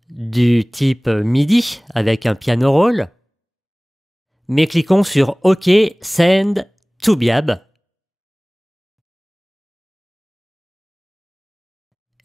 du type MIDI avec un piano roll. Mais cliquons sur OK, Send to Biab.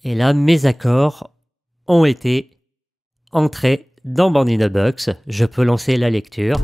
Et là, mes accords ont été entrés dans Box, je peux lancer la lecture.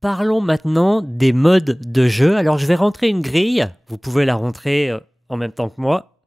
Parlons maintenant des modes de jeu. Alors je vais rentrer une grille, vous pouvez la rentrer euh, en même temps que moi.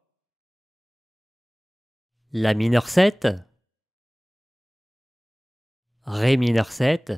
La mineur 7, Ré mineur 7,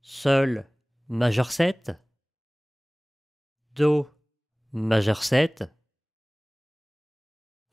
Sol majeur 7, Do majeur 7,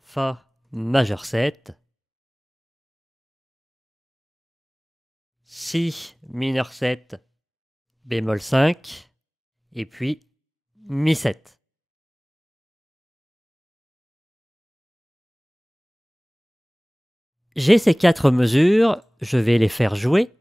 Fa majeur 7, Si mineur 7, bémol 5, et puis Mi 7. J'ai ces quatre mesures, je vais les faire jouer.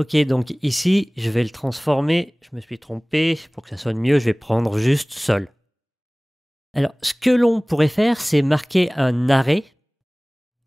Ok, donc ici, je vais le transformer. Je me suis trompé. Pour que ça sonne mieux, je vais prendre juste Sol. Alors, ce que l'on pourrait faire, c'est marquer un arrêt.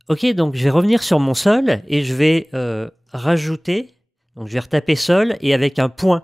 Ok, donc je vais revenir sur mon Sol et je vais euh, rajouter. Donc je vais retaper Sol et avec un point.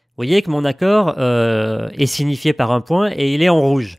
Vous voyez que mon accord euh, est signifié par un point et il est en rouge.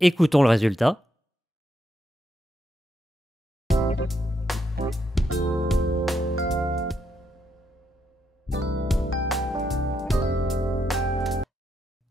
Écoutons le résultat.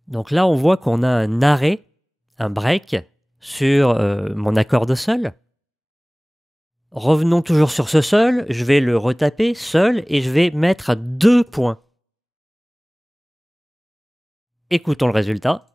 Donc là, on voit qu'on a un arrêt, un break sur euh, mon accord de sol. Revenons toujours sur ce sol, je vais le retaper seul et je vais mettre deux points. Écoutons le résultat.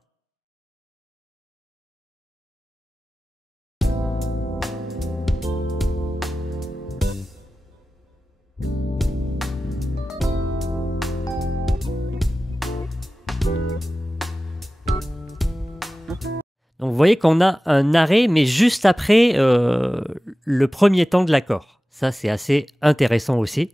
Vous voyez qu'on a un arrêt, mais juste après euh, le premier temps de l'accord. Ça, c'est assez intéressant aussi.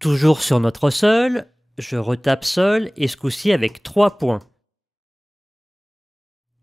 Toujours sur notre sol, je retape sol et ce coup-ci avec 3 points.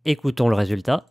Écoutons le résultat.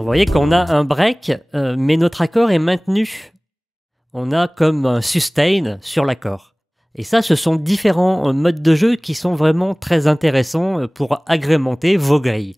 Vous voyez qu'on a un break, euh, mais notre accord est maintenu. On a comme un sustain sur l'accord. Et ça, ce sont différents euh, modes de jeu qui sont vraiment très intéressants euh, pour agrémenter vos grilles.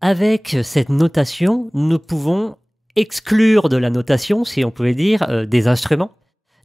Avec cette notation, nous pouvons exclure de la notation, si on pouvait dire, des instruments.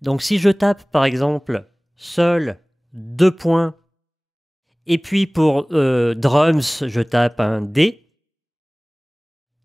Donc si je tape par exemple Sol, deux points, et puis pour drums, je tape un D,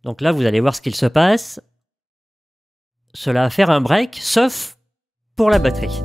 donc là, vous allez voir ce qu'il se passe. Cela va faire un break, sauf pour la batterie.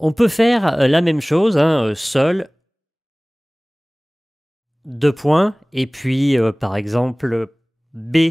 On peut faire euh, la même chose, hein, euh, sol, deux points, et puis euh, par exemple B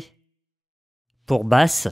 pour basse.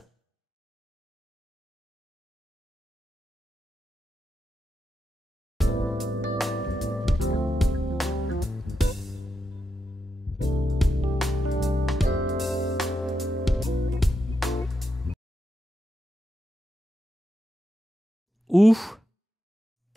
Ou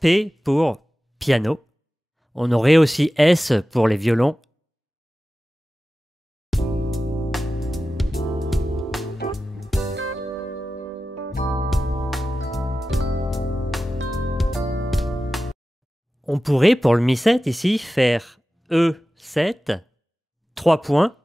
P pour piano. On aurait aussi S pour les violons. On pourrait pour le Mi7 ici faire E7, 3 points,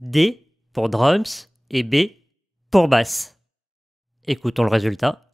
D pour drums et B pour basse. Écoutons le résultat.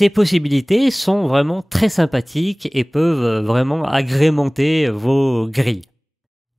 Ces possibilités sont vraiment très sympathiques et peuvent vraiment agrémenter vos grilles.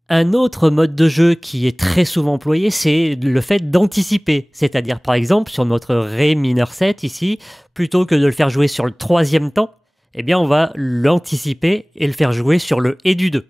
Un autre mode de jeu qui est très souvent employé, c'est le fait d'anticiper. C'est-à-dire, par exemple, sur notre Ré mineur 7 ici, plutôt que de le faire jouer sur le troisième temps, eh bien, on va l'anticiper et le faire jouer sur le Et du 2.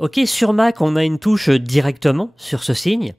Ok, sur Mac, on a une touche directement sur ce signe.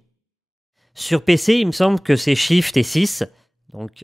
Sur PC, il me semble que c'est Shift et 6. Donc,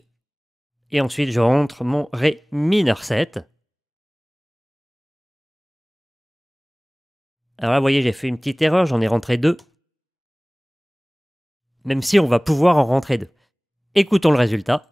et ensuite, je rentre mon Ré mineur 7. Alors là, vous voyez, j'ai fait une petite erreur, j'en ai rentré deux. Même si on va pouvoir en rentrer deux. Écoutons le résultat.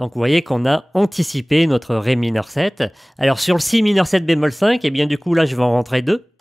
Donc vous voyez qu'on a anticipé notre Ré mineur 7. Alors sur le Si mineur 7 bémol 5, et eh bien du coup là je vais en rentrer deux.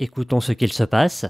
Écoutons ce qu'il se passe.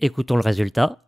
Écoutons le résultat.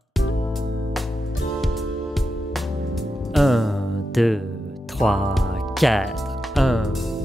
2, 3, 4. 1,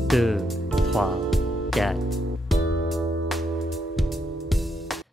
2, 3, 4.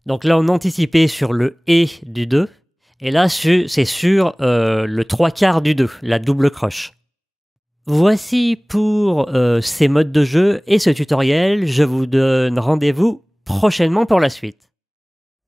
Donc là, on anticipait sur le et du 2. Et là, c'est sur euh, le 3 quarts du 2, la double croche. Voici pour euh, ces modes de jeu et ce tutoriel. Je vous donne rendez-vous prochainement pour la suite.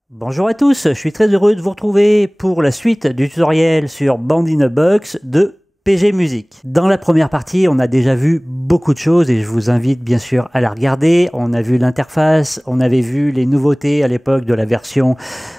Bonjour à tous, je suis très heureux de vous retrouver pour la suite du tutoriel sur Bandina Box de PG Music. Dans la première partie, on a déjà vu beaucoup de choses et je vous invite bien sûr à la regarder. On a vu l'interface, on avait vu les nouveautés à l'époque de la version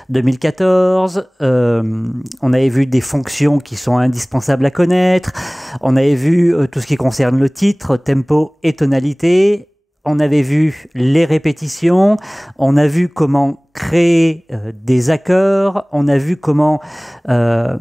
2014, euh, on avait vu des fonctions qui sont indispensables à connaître, on avait vu euh, tout ce qui concerne le titre, tempo et tonalité, on avait vu les répétitions, on a vu comment créer euh, des accords, on a vu comment euh,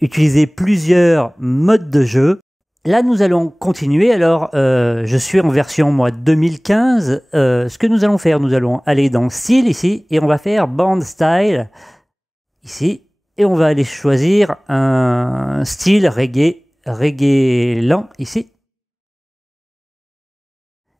utiliser plusieurs modes de jeu. Là, nous allons continuer. Alors, euh, je suis en version moi 2015. ce que nous allons faire, nous allons aller dans Style ici et on va faire Band Style ici et on va aller choisir un style reggae, reggae lent ici.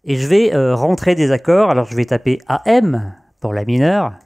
Et je vais euh, rentrer des accords. Alors je vais taper AM pour la mineure.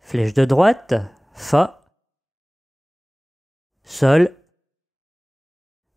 Flèche de droite. Fa. Sol.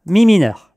Mi mineur.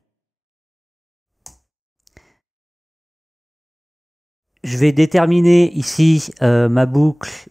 Je vais déterminer ici euh, ma boucle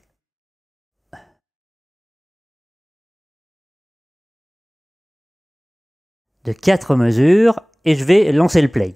de quatre mesures et je vais lancer le play.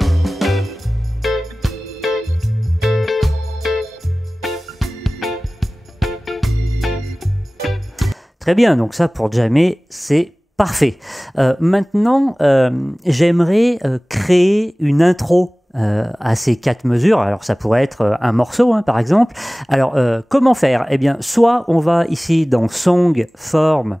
Très bien, donc ça pour jammer, c'est parfait. Euh, maintenant, euh, j'aimerais euh, créer une intro à ces quatre mesures. Alors ça pourrait être un morceau, hein, par exemple. Alors comment faire? Eh bien, soit on va ici dans Song, Form,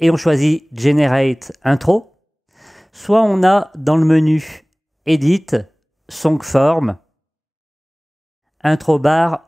et on choisit Generate Intro. Soit on a dans le menu Edit, Song Form, Intro Bar,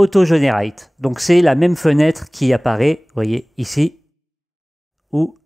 auto-generate. Donc c'est la même fenêtre qui apparaît, vous voyez, ici, ou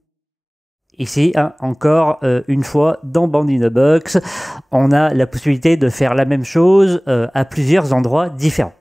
ici, hein, encore euh, une fois, dans Band in a Box, on a la possibilité de faire la même chose euh, à plusieurs endroits différents.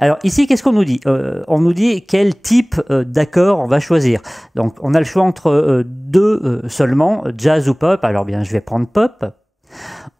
Alors ici, qu'est-ce qu'on nous dit? Euh, On nous dit quel type d'accord on va choisir. Donc on a le choix entre deux seulement, jazz ou pop. Alors bien, je vais prendre pop.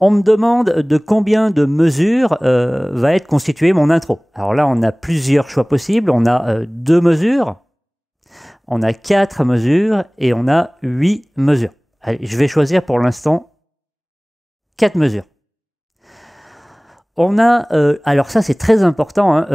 On me demande de combien de mesures euh, va être constituée mon intro. Alors là, on a plusieurs choix possibles. On a euh, deux mesures, on a quatre mesures et on a huit mesures. Je vais choisir pour l'instant quatre mesures. On a, euh, alors ça c'est très important, hein,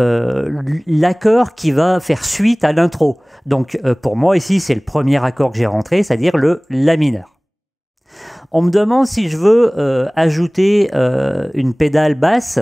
l'accord qui va faire suite à l'intro. Donc pour moi ici c'est le premier accord que j'ai rentré, c'est-à-dire le La mineur. On me demande si je veux euh, ajouter euh, une pédale basse.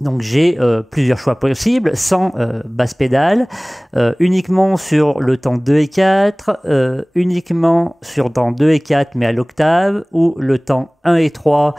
Donc j'ai euh, plusieurs choix possibles, sans basse pédale, uniquement sur le temps 2 et 4, uniquement sur temps 2 et 4 mais à l'octave, ou le temps 1 et 3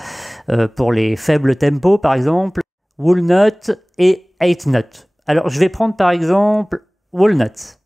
pour les faibles tempos par exemple, Walnut et 8 notes. Alors je vais prendre par exemple Walnut.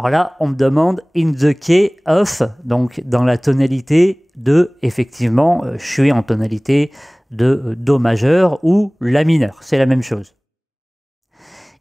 Alors là, on me demande in the key of, donc dans la tonalité de, effectivement, euh, je suis en tonalité de euh, Do majeur ou La mineur, c'est la même chose.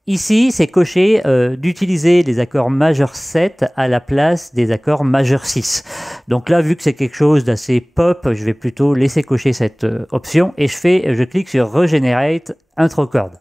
Ici, c'est coché euh, d'utiliser les accords majeur 7 à la place des accords majeur 6. Donc là, vu que c'est quelque chose d'assez pop, je vais plutôt laisser cocher cette option et je fais, je clique sur Regenerate Intro Chord.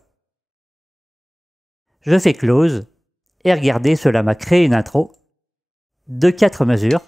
Je fais Close et regardez, cela m'a créé une intro de quatre mesures.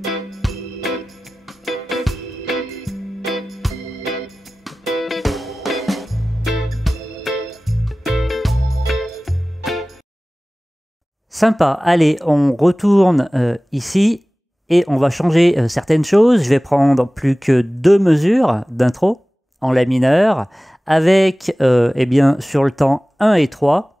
Sympa. Allez, on retourne euh, ici et on va changer euh, certaines choses. Je vais prendre plus que deux mesures d'intro en La mineur avec, euh, eh bien, sur le temps 1 et 3.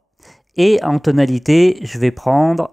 Et en tonalité, je vais prendre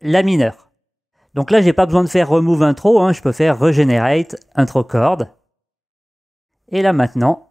La mineur. Donc là, j'ai pas besoin de faire remove intro, hein. je peux faire regenerate intro chord. Et là maintenant,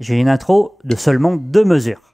j'ai une intro de seulement deux mesures.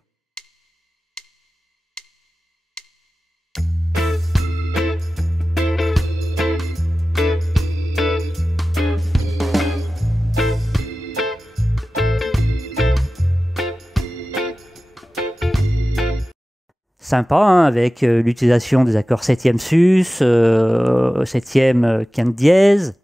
sympa hein, avec euh, l'utilisation des accords 7e sus, 7e euh, quinte dièse,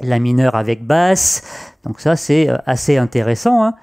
la mineure avec basse. Donc ça c'est euh, assez intéressant. Hein.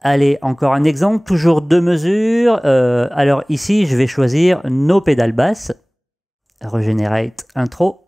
Allez, encore un exemple, toujours deux mesures. alors ici, je vais choisir nos pédales basses. Regenerate intro.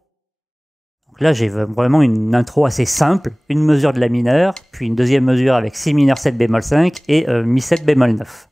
Donc là, j'ai vraiment une intro assez simple. Une mesure de la mineure, puis une deuxième mesure avec si mineur 7 bémol 5 et mi 7 bémol 9.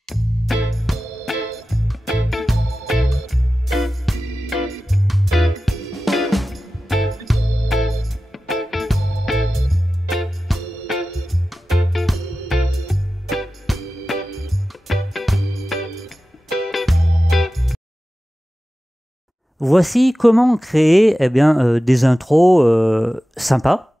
Voici comment créer eh bien, euh, des intros euh, sympas.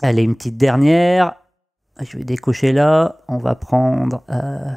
Allez, une petite dernière. Je vais décocher là. On va prendre euh,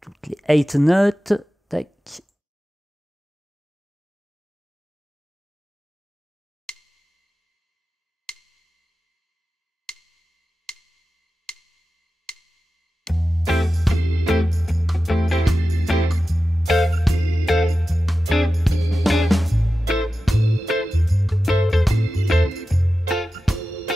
toutes les 8 notes.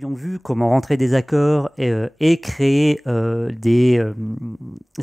Vu comment rentrer des accords et, euh, créer euh, des, euh,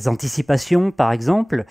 anticipations, par exemple.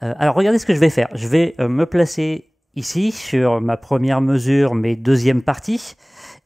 alors regardez ce que je vais faire. Je vais me placer ici sur ma première mesure, mes deuxièmes parties,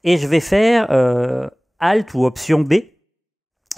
et je vais faire Alt ou Option B.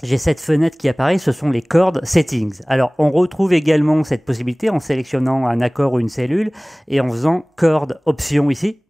J'ai cette fenêtre qui apparaît, ce sont les cordes settings. Alors on retrouve également cette possibilité en sélectionnant un accord ou une cellule et en faisant corde option ici,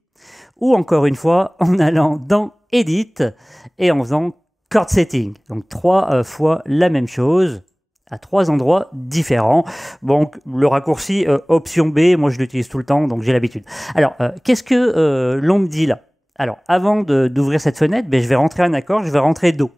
ou encore une fois en allant dans Edit et en faisant chord setting. Donc trois euh, fois la même chose à trois endroits différents. Donc le raccourci euh, option B, moi je l'utilise tout le temps, donc j'ai l'habitude. Alors, euh, qu'est-ce que l'on me dit là? Alors, avant d'ouvrir cette fenêtre, ben, je vais rentrer un accord, je vais rentrer Do.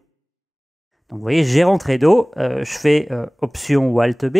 Donc vous voyez, j'ai rentré Do, je fais option ou Alt B.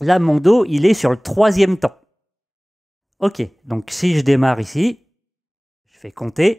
Là, mon Do, il est sur le troisième temps. Ok, donc si je démarre ici, je fais compter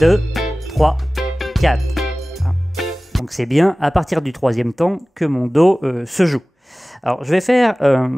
2, 3, 4. Donc c'est bien à partir du troisième temps que mon Do euh, se joue. Alors je vais faire euh,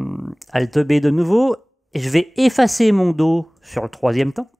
Alt B de nouveau, et je vais effacer mon Do sur le troisième temps,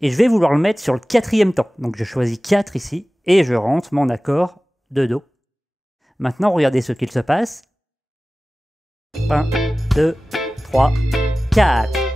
et je vais vouloir le mettre sur le quatrième temps. Donc je choisis 4 ici, et je rentre mon accord de Do. Maintenant, regardez ce qu'il se passe. 1, 2, 3, 4.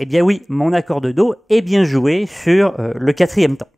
Eh bien oui, mon accord de Do est bien joué sur euh, le quatrième temps.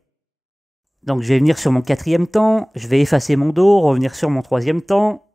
Donc je vais venir sur mon quatrième temps, je vais effacer mon Do, revenir sur mon troisième temps,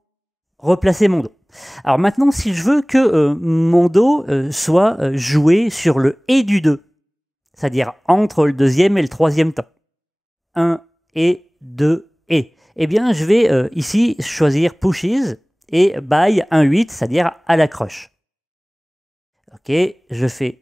replacer mon Do. Alors maintenant, si je veux que euh, mon Do euh, soit joué sur le Et du 2, c'est-à-dire entre le deuxième et le troisième temps, 1 et 2 et, eh bien je vais ici choisir Pushes et By 1 8, c'est-à-dire à la croche. Ok, je fais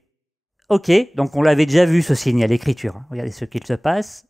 Ok, donc on l'avait déjà vu ce signe à l'écriture. Hein. Regardez ce qu'il se passe.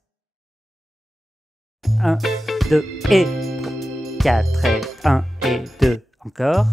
1, 2 et 4 et 1 et 2 encore.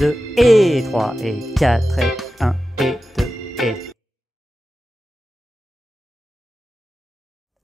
2 et 3 et 4 et 1 et 2 et.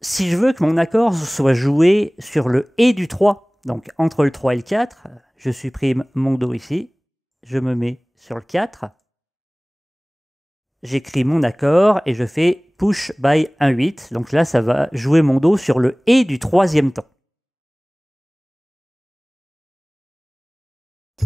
Si je veux que mon accord soit joué sur le et du 3, donc entre le 3 et le 4, je supprime mon do ici, je me mets sur le 4, j'écris mon accord et je fais push by 1-8. Donc là, ça va jouer mon Do sur le Et du troisième temps.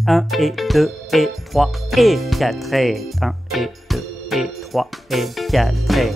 1 et 2 et 3 et 4 et 1 et 2 et 3 et 4 et.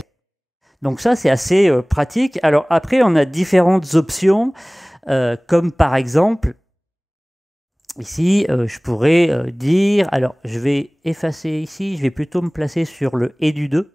Donc ça, c'est assez euh, pratique. Alors après, on a différentes options, euh, comme par exemple Ici, euh, je pourrais euh, dire, alors je vais effacer ici, je vais plutôt me placer sur le et du 2.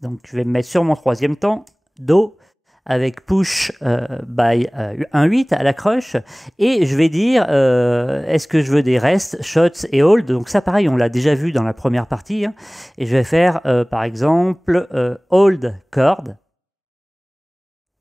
Donc je vais me mettre sur mon troisième temps, Do. avec push euh, by 1-8 à la crush et je vais dire est-ce que je veux des restes, shots et hold? Donc ça pareil on l'a déjà vu dans la première partie hein. et je vais faire par exemple hold chord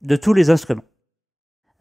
de tous les instruments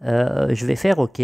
je vais faire OK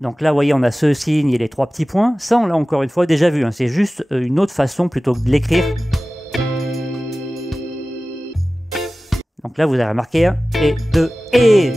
donc là, vous voyez, on a ce signe et les trois petits points. Ça, on l'a encore une fois déjà vu. Hein. C'est juste une autre façon plutôt que de l'écrire. Donc là, vous avez remarqué 1 et 2 et.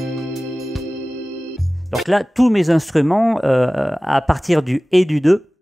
Donc là, tous mes instruments, euh, à partir du et du 2,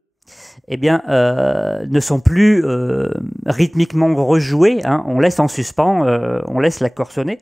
eh bien, euh, ne sont plus euh, rythmiquement rejoués. Hein. On laisse en suspens, on laisse l'accord sonner.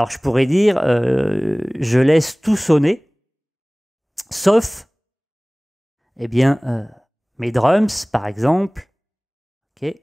Alors je pourrais dire, euh, je laisse tout sonner, sauf, eh bien, euh, mes drums, par exemple. Ok.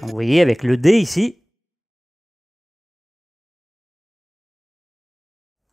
vous voyez avec le D ici.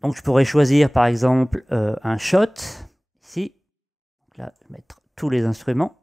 Donc je pourrais choisir par exemple euh, un shot ici. Là, je vais mettre tous les instruments.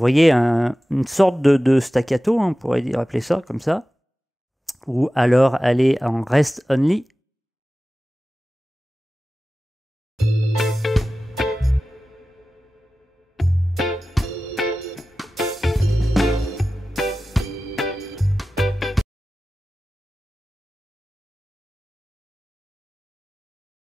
Voyez une sorte de, staccato, hein, on pourrait dire, appeler ça comme ça. Ou alors aller en rest only.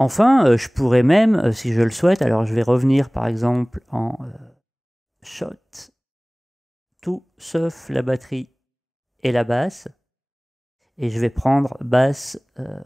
Enfin, euh, je pourrais même, euh, si je le souhaite, alors je vais revenir par exemple en euh, shot, tout sauf la batterie et la basse. Et je vais prendre basse. Euh,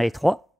et 3.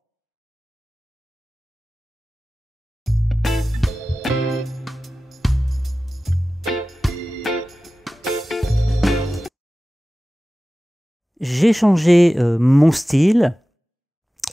J'ai changé euh, mon style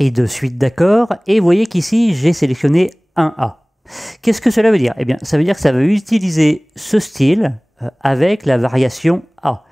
et de suite d'accord. Et vous voyez qu'ici, j'ai sélectionné un A. Qu'est-ce que cela veut dire? Eh bien, ça veut dire que ça veut utiliser ce style euh, avec la variation A.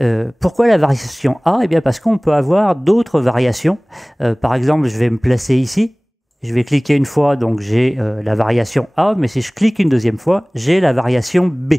Euh, pourquoi la variation A? Eh bien parce qu'on peut avoir d'autres variations. Euh, par exemple, je vais me placer ici. Je vais cliquer une fois, donc j'ai la variation A, mais si je clique une deuxième fois, j'ai la variation B.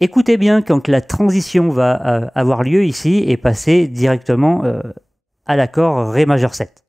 Écoutez bien quand la transition va avoir lieu ici et passer directement à l'accord Ré majeur 7.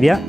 Bien.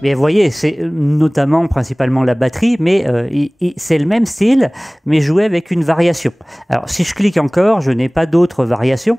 Mais vous voyez, c'est notamment principalement la batterie, mais euh, c'est le même style, mais joué avec une variation. Alors si je clique encore, je n'ai pas d'autres variations.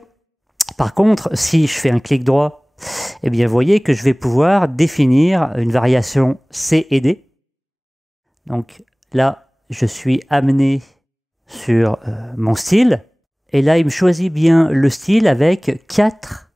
Par contre, si je fais un clic droit, eh bien vous voyez que je vais pouvoir définir une variation C et D. Donc là, je suis amené sur euh, mon style. Et là, il me choisit bien le style avec quatre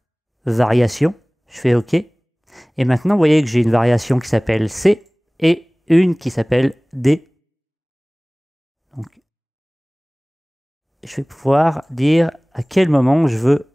variations. Je fais OK. Et maintenant, vous voyez que j'ai une variation qui s'appelle C et une qui s'appelle D. Donc, je vais pouvoir dire à quel moment je veux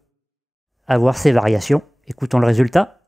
avoir ces variations. Écoutons le résultat.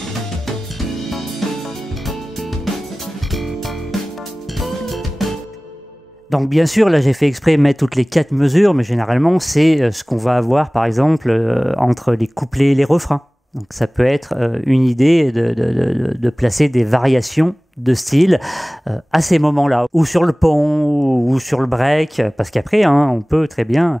Bien sûr, là j'ai fait exprès mettre toutes les quatre mesures, mais généralement c'est euh, ce qu'on va avoir par exemple euh, entre les couplets et les refrains. Donc ça peut être euh, une idée de, placer des variations de style à ces moments-là, ou sur le pont, ou sur le break, parce qu'après hein, on peut très bien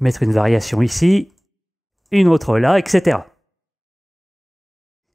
mettre une variation ici, une autre là, etc.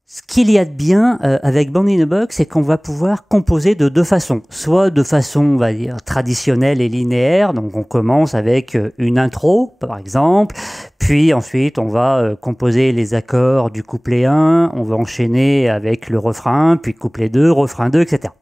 Ce qu'il y a de bien euh, avec Band in a Box, c'est qu'on va pouvoir composer de deux façons. Soit de façon, on va dire, traditionnelle et linéaire, donc on commence avec euh, une intro, par exemple, puis ensuite on va euh, composer les accords du couplet 1, on va enchaîner avec le refrain, puis couplet 2, refrain 2, etc.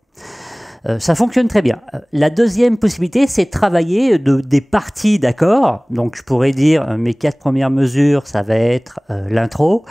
Euh, ça fonctionne très bien. Euh, la deuxième possibilité, c'est travailler de, des parties d'accords. Donc je pourrais dire euh, mes quatre premières mesures, ça va être l'intro.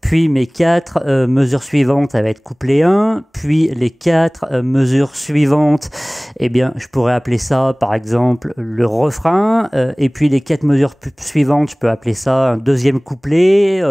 Puis mes quatre mesures suivantes, ça va être couplet 1. Puis les quatre mesures suivantes, eh bien, je pourrais appeler ça, par exemple, le refrain. et puis les quatre mesures suivantes, je peux appeler ça un deuxième couplet.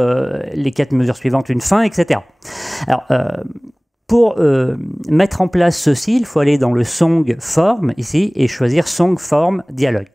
les quatre mesures suivantes, une fin, etc. Alors, pour euh, mettre en place ceci, il faut aller dans le song form ici et choisir song form dialogue.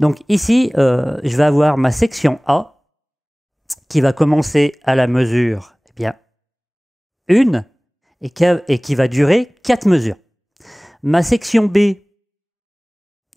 Donc ici, euh, je vais avoir ma section A qui va commencer à la mesure eh bien, 1 et qui, va durer 4 mesures. Ma section B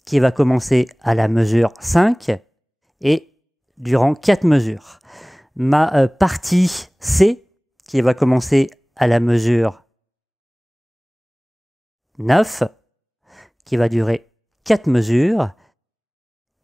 qui va commencer à la mesure 5 et durant 4 mesures. Ma euh, partie C qui va commencer à la mesure 9, qui va durer 4 mesures,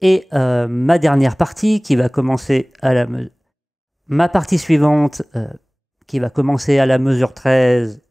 et euh, ma dernière partie qui va commencer à la mesure... Ma partie suivante euh, qui va commencer à la mesure 13,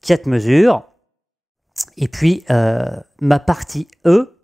4 mesures, et puis euh, ma partie E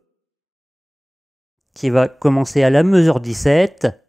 qui va commencer à la mesure 17,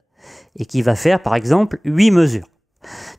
et qui va faire par exemple 8 mesures.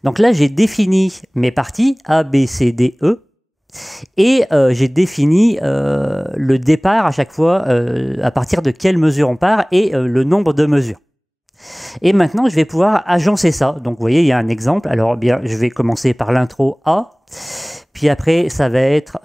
Donc là, j'ai défini mes parties A, B, C, D, E. Et euh, j'ai défini euh, le départ à chaque fois, euh, à partir de quelle mesure on part et le nombre de mesures. Et maintenant, je vais pouvoir agencer ça. Donc, vous voyez, il y a un exemple. Alors, bien, je vais commencer par l'intro A. Puis après, ça va être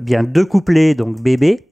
bien deux couplets, donc bébé.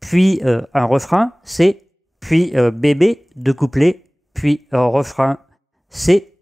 Puis un refrain, C. Puis bébé, deux couplets, puis refrain C,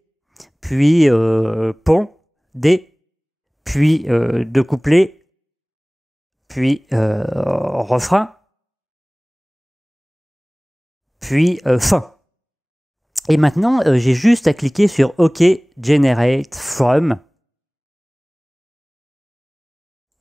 puis euh, pont D, puis euh, deux couplets, puis euh, refrain, puis fin. Et maintenant, j'ai juste à cliquer sur OK Generate From.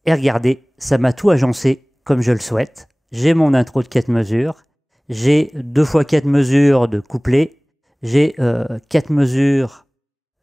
Et regardez, ça m'a tout agencé comme je le souhaite. J'ai mon intro de 4 mesures, j'ai deux fois 4 mesures de couplet, j'ai euh, quatre mesures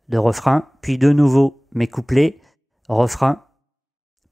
de refrain, puis de nouveau mes couplets, refrain,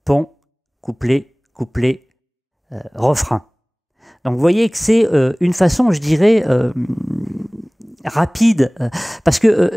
pont, couplet, couplet, euh, refrain. Donc vous voyez que c'est euh, une façon, je dirais, rapide. Euh, parce que euh,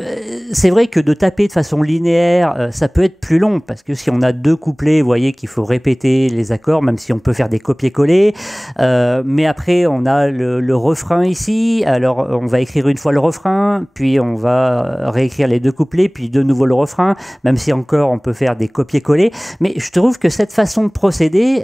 c'est vrai que de taper de façon linéaire, euh, ça peut être plus long. Parce que si on a deux couplets, vous voyez qu'il faut répéter les accords, même si on peut faire des copier-coller. mais après, on a le, refrain ici. Alors, on va écrire une fois le refrain, puis on va réécrire les deux couplets, puis de nouveau le refrain, même si encore on peut faire des copier-coller. Mais je trouve que cette façon de procéder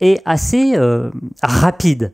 est assez rapide.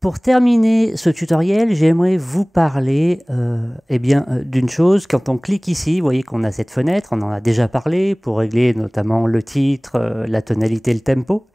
Pour terminer ce tutoriel, j'aimerais vous parler euh, eh bien euh, d'une chose. Quand on clique ici, vous voyez qu'on a cette fenêtre, on en a déjà parlé pour régler notamment le titre, euh, la tonalité, le tempo,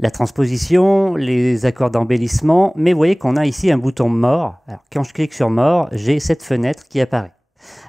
la transposition, les accords d'embellissement. Mais vous voyez qu'on a ici un bouton mort. Alors, quand je clique sur mort, j'ai cette fenêtre qui apparaît.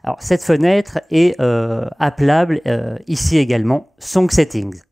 Alors cette fenêtre est appelable ici également Song Settings.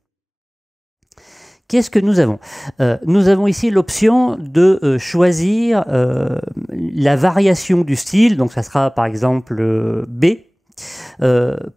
Qu'est-ce que nous avons? Euh, Nous avons ici l'option de euh, choisir euh, la variation du style, donc ça sera par exemple B,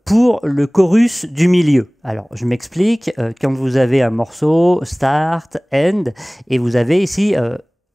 pour le chorus du milieu. Alors, je m'explique, quand vous avez un morceau, start, end, et vous avez ici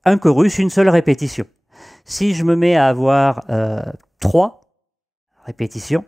un chorus, une seule répétition. Si je me mets à avoir trois répétitions,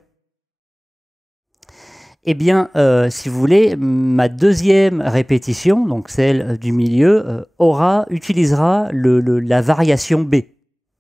eh bien, euh, si vous voulez, ma deuxième répétition, donc celle du milieu, euh, aura, utilisera la variation B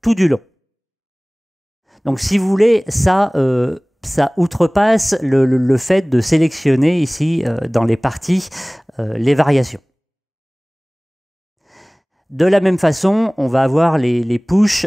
tout du long. Donc, si vous voulez, ça, euh, ça outrepasse le, fait de sélectionner ici dans les parties les variations. De la même façon, on va avoir les, les push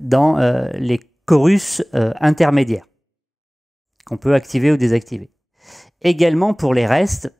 dans les chorus intermédiaires qu'on peut activer ou désactiver. Également pour les restes,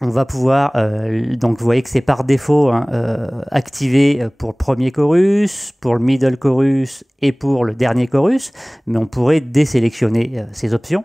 on va pouvoir, euh, donc vous voyez que c'est par défaut hein, euh, activé pour le premier chorus, pour le middle chorus et pour le dernier chorus, mais on pourrait désélectionner euh, ces options.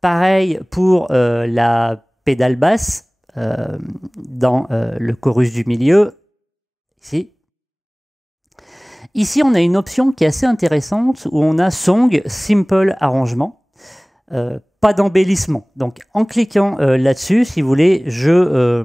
Pareil pour la pédale basse dans le chorus du milieu, ici. Ici, on a une option qui est assez intéressante où on a Song Simple Arrangement. Euh, pas d'embellissement. Donc en cliquant euh, là-dessus, si vous voulez, je euh,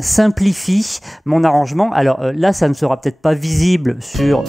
simplifie mon arrangement. Alors là, ça ne sera peut-être pas visible sur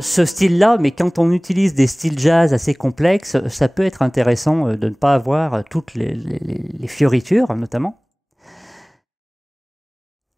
ce style-là, mais quand on utilise des styles jazz assez complexes, ça peut être intéressant de ne pas avoir toutes les fioritures, notamment.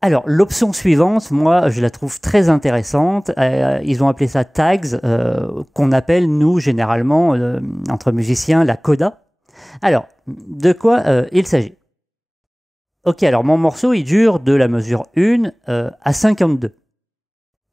Alors, l'option suivante, moi, je la trouve très intéressante. Euh, ils ont appelé ça tags, euh, qu'on appelle, nous, généralement, euh, entre musiciens, la coda. Alors, de quoi il s'agit? Ok, alors mon morceau, il dure de la mesure 1 à 52.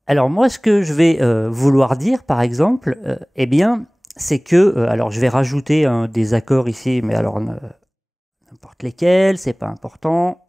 Alors, moi, ce que je vais vouloir dire, par exemple, eh bien, c'est que, alors, je vais rajouter des accords ici, mais alors, n'importe lesquels, c'est pas important.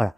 Voilà.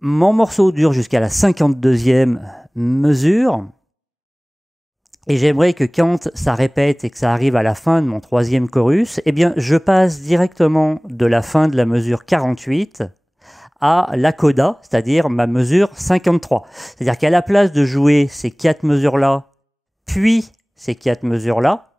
Mon morceau dure jusqu'à la 52e mesure. Et j'aimerais que quand ça répète et que ça arrive à la fin de mon troisième chorus, eh bien, je passe directement de la fin de la mesure 48 à la coda, c'est-à-dire ma mesure 53. C'est-à-dire qu'à la place de jouer ces quatre mesures-là, puis ces quatre mesures-là,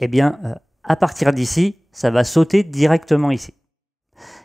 eh bien, euh, à partir d'ici, ça va sauter directement ici.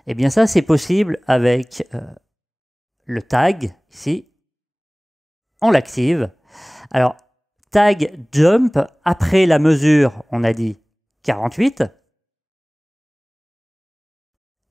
Eh bien ça, c'est possible avec euh, le tag, ici. On l'active. Alors, tag jump, après la mesure, on a dit 48.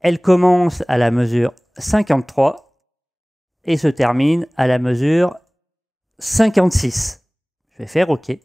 Elle commence à la mesure 53 et se termine à la mesure 56. Je vais faire OK.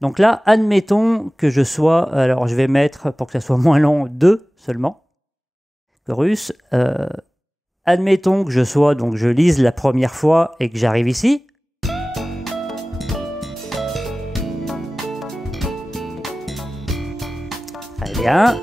Donc là, admettons que je sois, alors je vais mettre, pour que ça soit moins long, 2 seulement russe. Euh, admettons que je sois, donc je lise la première fois et que j'arrive ici. Très bien.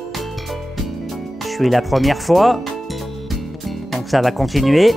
Je suis la première fois. Donc ça va continuer.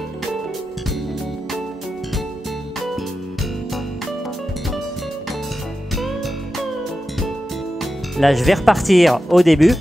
Là, je vais repartir au début.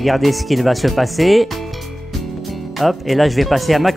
Regardez ce qu'il va se passer. Hop, et là je vais passer à ma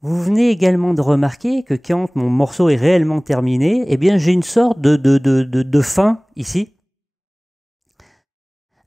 Vous venez également de remarquer que quand mon morceau est réellement terminé, eh bien j'ai une sorte de, de, de, de fin ici.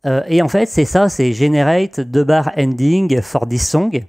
Euh, et en fait, c'est ça, c'est generate the bar ending for this song.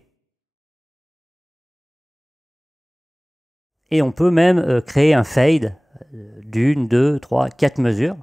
Et on peut même euh, créer un fade euh, d'une, deux, trois, quatre mesures.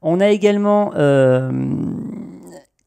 On a également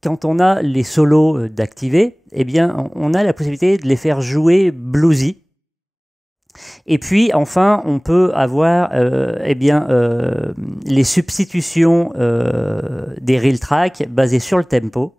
quand on a les solos euh, d'activer, eh bien, on a la possibilité de les faire jouer bluesy. Et puis, enfin, on peut avoir euh, eh bien, euh, les substitutions des reel tracks basées sur le tempo.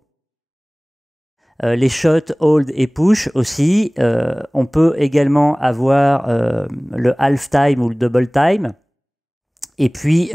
Euh, les shots, hold et push aussi. Euh, on peut également avoir euh, le half time ou le double time. Et puis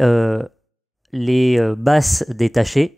les basses détachées.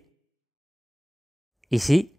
Ici.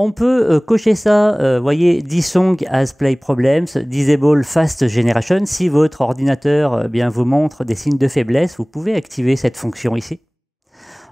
On peut cocher ça, vous voyez, Song as play problems, disable fast generation. Si votre ordinateur bien, vous montre des signes de faiblesse, vous pouvez activer cette fonction ici.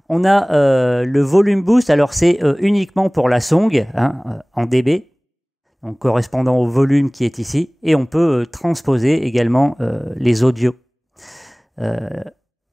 On a euh, le volume boost, alors c'est euh, uniquement pour la song hein, euh, en dB, correspondant au volume qui est ici, et on peut transposer également les audios.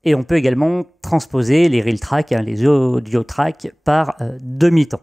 Et on peut également transposer les real tracks, hein, les audio tracks par demi-temps.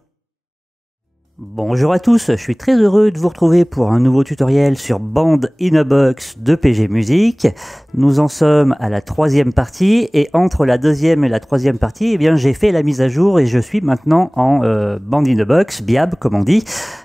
Bonjour à tous, je suis très heureux de vous retrouver pour un nouveau tutoriel sur Band in a Box de PG Music. Nous en sommes à la troisième partie et entre la deuxième et la troisième partie, eh j'ai fait la mise à jour et je suis maintenant en euh, Band in a Box, BIAB comme on dit,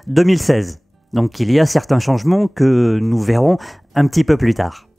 2016. Donc il y a certains changements que nous verrons un petit peu plus tard.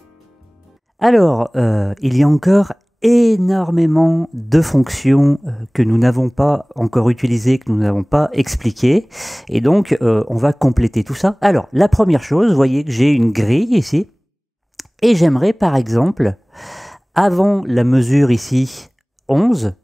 Alors, euh, il y a encore énormément de fonctions euh, que nous n'avons pas encore utilisées, que nous n'avons pas expliquées. Et donc, euh, on va compléter tout ça. Alors, la première chose, vous voyez que j'ai une grille ici. Et j'aimerais, par exemple, avant la mesure ici 11,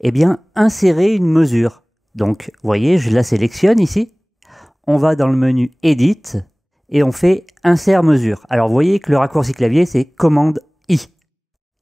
eh bien, insérer une mesure. Donc, vous voyez, je la sélectionne ici. On va dans le menu Edit et on fait Insert mesure. Alors, vous voyez que le raccourci clavier, c'est Commande I.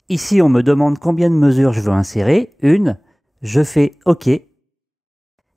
Ici, on me demande combien de mesures je veux insérer. Une. Je fais OK. Et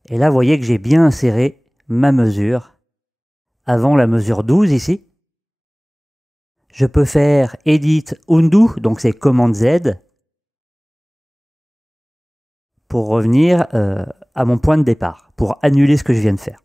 là, vous voyez que j'ai bien inséré ma mesure avant la mesure 12 ici. Je peux faire Edit Undo, donc c'est commande Z, pour revenir euh, à mon point de départ, pour annuler ce que je viens de faire.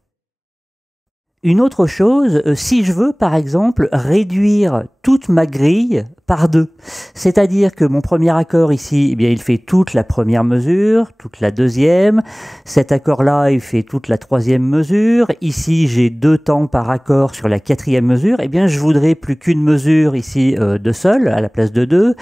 Une autre chose, euh, si je veux par exemple réduire toute ma grille par deux, c'est-à-dire que mon premier accord ici, eh bien, il fait toute la première mesure, toute la deuxième, cet accord-là, il fait toute la troisième mesure, ici j'ai deux temps par accord sur la quatrième mesure, eh bien je voudrais plus qu'une mesure ici euh, de sol à la place de deux,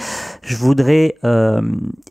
je voudrais euh,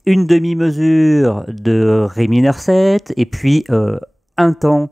une demi-mesure de Ré mineur 7, et puis un temps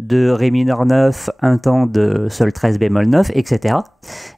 de Ré mineur 9, un temps de Sol 13 bémol 9, etc.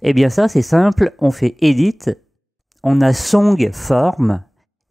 Eh bien ça c'est simple, on fait Edit, on a Song Form,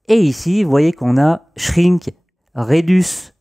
et ici vous voyez qu'on a Shrink Reduce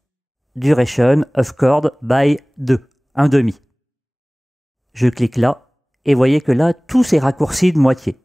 Duration of Chord by 2, un demi. Je clique là, et vous voyez que là tout s'est raccourci de moitié.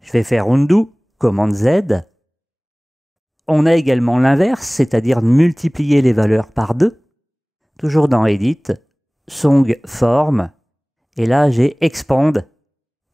Je vais faire Undo, commande Z. On a également l'inverse, c'est-à-dire multiplier les valeurs par 2 toujours dans Edit, Song Form, et là j'ai Expand,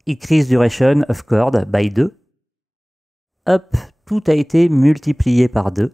Increase Duration of Chord by 2. Hop, tout a été multiplié par 2.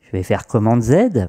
Je vais faire commande Z.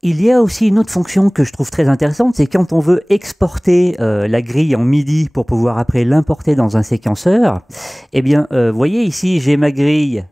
Il y a aussi une autre fonction que je trouve très intéressante, c'est quand on veut exporter euh, la grille en MIDI pour pouvoir après l'importer dans un séquenceur. Eh bien, euh, vous voyez ici, j'ai ma grille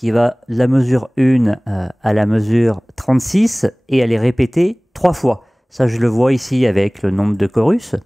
qui va la mesure 1 euh, à la mesure 36 et elle est répétée trois fois. Ça, je le vois ici avec le nombre de chorus.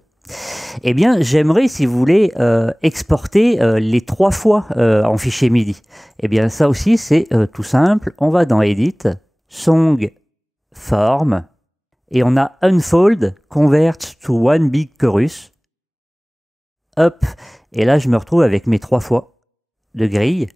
Eh bien, j'aimerais, si vous voulez, euh, exporter euh, les trois fois en fichier MIDI. Eh bien, ça aussi, c'est tout simple. On va dans Edit, Song, Form, et on a Unfold, Convert to One Big Chorus. Hop, et là, je me retrouve avec mes trois fois de grille.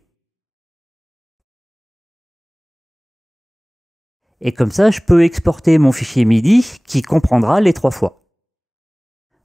Et comme ça, je peux exporter mon fichier MIDI qui comprendra les trois fois.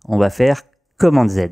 On va faire commande Z.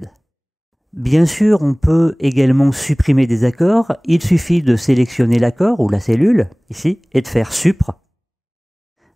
Bien sûr, on peut également supprimer des accords. Il suffit de sélectionner l'accord ou la cellule, ici, et de faire supre.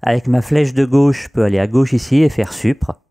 Avec ma flèche de gauche, je peux aller à gauche ici et faire supre.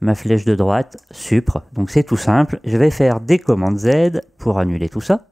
Ma flèche de droite, supre. Donc c'est tout simple. Je vais faire des commandes Z pour annuler tout ça.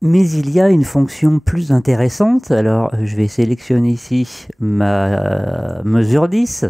Mais il y a une fonction plus intéressante. Alors, je vais sélectionner ici ma mesure 10.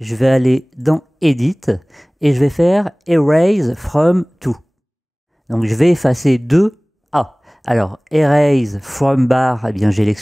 Je vais aller dans Edit et je vais faire Erase from 2. Donc, je vais effacer 2 A. Alors, Erase from bar, eh bien, j'ai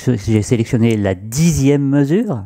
sélectionné la dixième mesure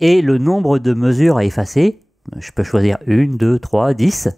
et le nombre de mesures à effacer, Je peux choisir une, deux, trois, dix.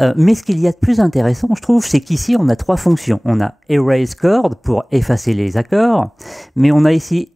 Euh, mais ce qu'il y a de plus intéressant, je trouve, c'est qu'ici, on a trois fonctions. On a Erase Chord pour effacer les accords, mais on a ici,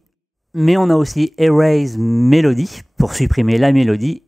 mais on a aussi Erase Melody pour supprimer la mélodie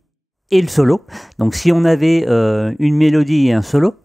et le solo. Donc si on avait euh, une mélodie et un solo,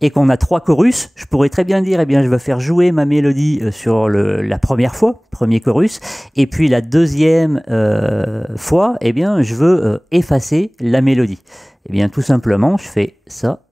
et qu'on a trois chorus, je pourrais très bien dire, eh bien je veux faire jouer ma mélodie euh, sur la première fois, premier chorus, et puis la deuxième euh, fois, eh bien je veux effacer la mélodie. Eh bien tout simplement, je fais ça,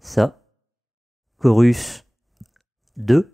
ça, chorus 2,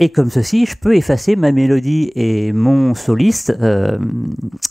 et comme ceci, je peux effacer ma mélodie et mon soliste euh,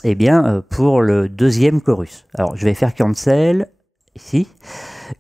eh bien, euh, pour le deuxième chorus. Alors, je vais faire cancel ici.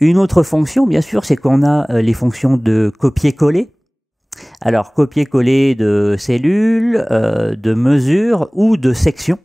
Une autre fonction, bien sûr, c'est qu'on a euh, les fonctions de copier-coller. Alors, copier-coller de cellules, de mesures ou de sections.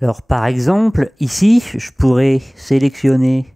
Alors, par exemple, ici, je pourrais sélectionner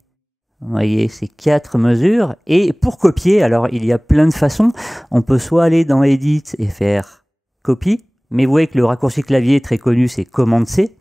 vous voyez, c'est quatre mesures. Et pour copier, alors il y a plein de façons. On peut soit aller dans Edit et faire copie, mais vous voyez que le raccourci clavier très connu, c'est Commande C.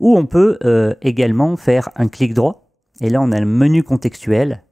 Ou on peut euh, également faire un clic droit. Et là, on a le menu contextuel,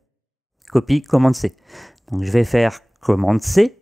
copie, Commande C. Donc je vais faire Commande C,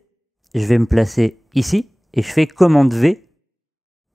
je vais me placer ici, et je fais Commande V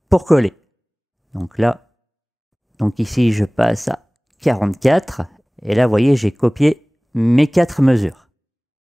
pour coller. Donc là, donc ici, je passe à 44 et là, vous voyez, j'ai copié mes quatre mesures.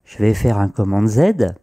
Je vais faire un commande Z.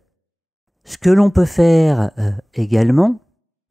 Ce que l'on peut faire euh, également,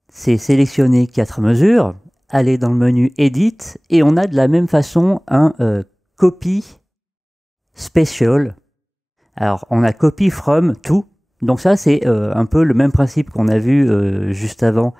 c'est sélectionner quatre mesures, aller dans le menu Edit, et on a de la même façon un euh, Copy Special. Alors, on a Copy From To. Donc ça, c'est euh, un peu le même principe qu'on a vu juste avant.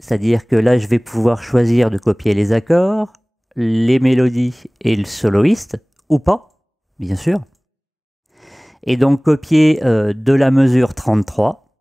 C'est-à-dire que là, je vais pouvoir choisir de copier les accords, les mélodies et le soloiste, ou pas, bien sûr. Et donc copier euh, de la mesure 33,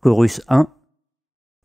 chorus 1,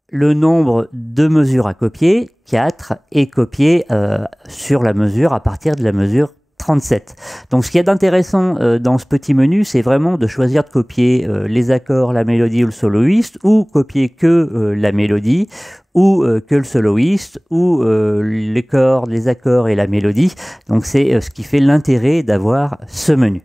le nombre de mesures à copier, 4, et copier euh, sur la mesure à partir de la mesure 37. Donc ce qu'il y a d'intéressant euh, dans ce petit menu, c'est vraiment de choisir de copier euh, les accords, la mélodie ou le soloiste, ou copier que euh, la mélodie, ou que le soloiste, ou les cordes, les accords et la mélodie. Donc c'est ce qui fait l'intérêt d'avoir ce menu.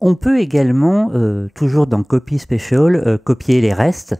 On peut également, toujours dans Copy Special, copier les restes.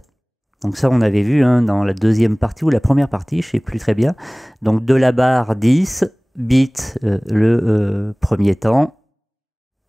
Donc ça, on avait vu hein, dans la deuxième partie ou la première partie, je ne sais plus très bien. Donc de la barre 10, bit euh, le euh, premier temps,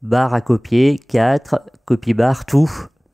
barre à copier 4, copie barre tout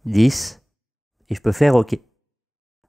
10, et je peux faire OK.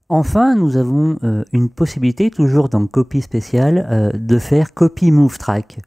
Enfin, nous avons euh, une possibilité, toujours dans copie spéciale, de faire copy move track.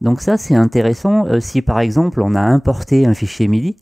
Donc ça, c'est intéressant. si par exemple, on a importé un fichier MIDI,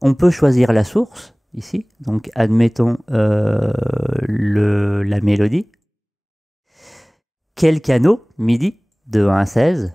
on peut choisir la source, ici. Donc admettons le, la mélodie. Quel canot MIDI? De 1 à 16.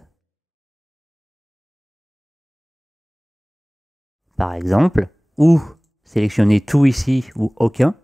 Par exemple, ou sélectionner tout ici ou aucun.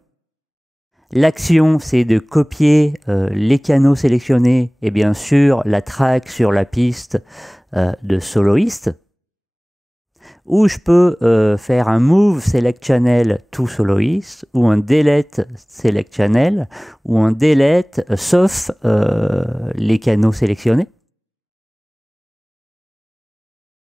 L'action, c'est de copier euh, les canaux sélectionnés et bien sûr la track sur la piste euh, de soloiste. Ou je peux euh, faire un move select channel to soloist ou un delete select channel ou un delete sauf les canaux sélectionnés.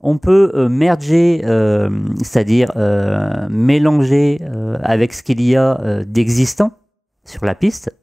On peut euh, merger, euh, c'est-à-dire euh, mélanger avec ce qu'il y a d'existant sur la piste.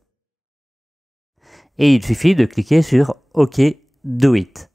Et il suffit de cliquer sur OK, do it.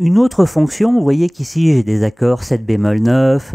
Une autre fonction, vous voyez qu'ici j'ai des accords 7 bémol 9,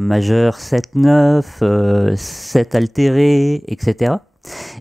majeur 7 9, 7 altéré, etc.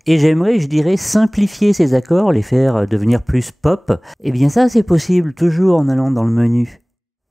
Et j'aimerais, je dirais, simplifier ces accords, les faire devenir plus pop. Et eh bien ça, c'est possible toujours en allant dans le menu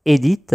Edit,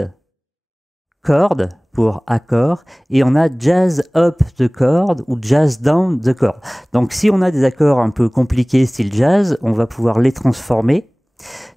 Chord pour accord, et on a Jazz Up the Chord ou Jazz Down the Chord. Donc si on a des accords un peu compliqués style jazz, on va pouvoir les transformer.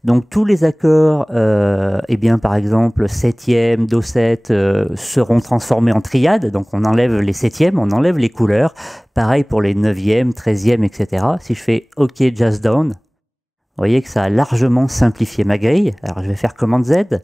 Donc tous les accords, euh, eh bien par exemple septième, do 7 euh, seront transformés en triade. Donc on enlève les septièmes, on enlève les couleurs. Pareil pour les neuvièmes, treizièmes, etc. Si je fais OK Jazz Down, vous voyez que ça a largement simplifié ma grille. Alors je vais faire commande Z.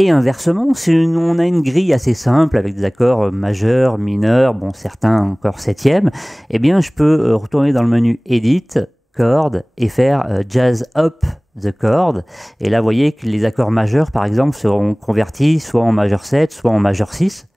Et inversement, si on a une grille assez simple avec des accords majeurs, mineurs, bon certains encore septième, eh bien je peux retourner dans le menu Edit, Chord et faire Jazz Up the chord. Et là, vous voyez que les accords majeurs, par exemple, seront convertis soit en majeur 7, soit en majeur 6.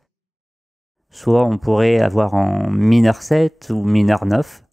Soit on pourrait avoir en mineur 7 ou mineur 9.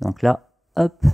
Donc là, hop, vous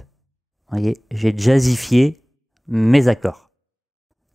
voyez, j'ai jazzifié mes accords.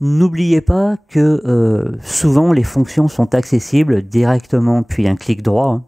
N'oubliez pas que euh, souvent les fonctions sont accessibles directement puis un clic droit. Hein.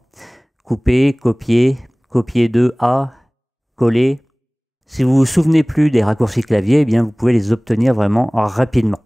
Couper, copier, copier de A, coller, si vous vous souvenez plus des raccourcis clavier, eh bien vous pouvez les obtenir vraiment rapidement.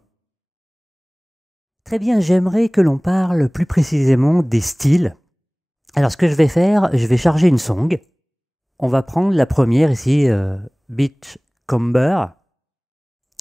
Très bien, j'aimerais que l'on parle plus précisément des styles. Alors ce que je vais faire, je vais charger une song. On va prendre la première ici, euh,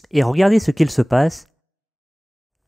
et regardez ce qu'il se passe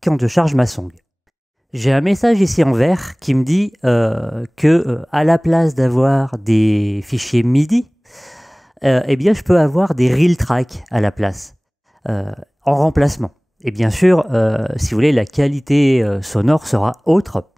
quand je charge ma song. J'ai un message ici en vert qui me dit euh, que euh, à la place d'avoir des fichiers MIDI, euh, eh bien, je peux avoir des real tracks à la place, en remplacement. Et bien sûr, si vous voulez, la qualité sonore sera autre.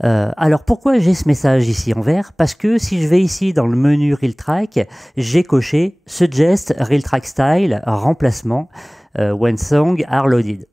alors pourquoi j'ai ce message ici en vert? Parce que si je vais ici dans le menu Real Track, j'ai coché Suggest Real Track Style remplacement when song are loaded.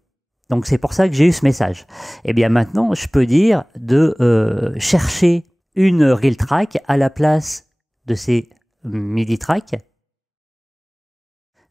Donc c'est pour ça que j'ai eu ce message. Et eh bien maintenant, je peux dire de chercher une Real Track à la place de ces MIDI track.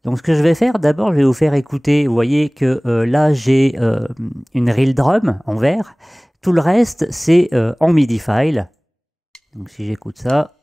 Donc ce que je vais faire, d'abord je vais vous faire écouter, vous voyez que euh, là j'ai euh, une real drum en vert, tout le reste c'est euh, en MIDI file. Donc si j'écoute ça,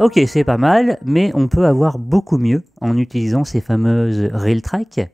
Ok, c'est pas mal, mais on peut avoir beaucoup mieux en utilisant ces fameuses Real Track.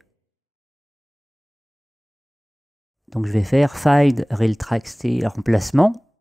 Donc je vais faire Find Real Track Style remplacement.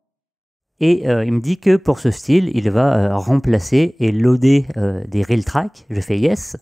Et euh, il me dit que pour ce style, il va euh, remplacer et loader euh, des Real Track. Je fais Yes.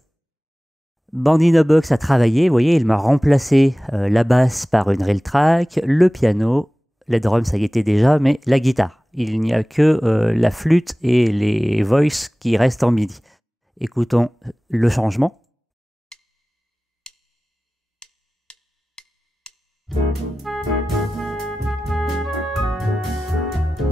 Bandino Box a travaillé, vous voyez, il m'a remplacé la basse par une Real Track, le piano, la drum ça y était déjà, mais la guitare il n'y a que euh, la flûte et les voices qui restent en MIDI. Écoutons le changement.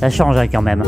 Ça change quand même.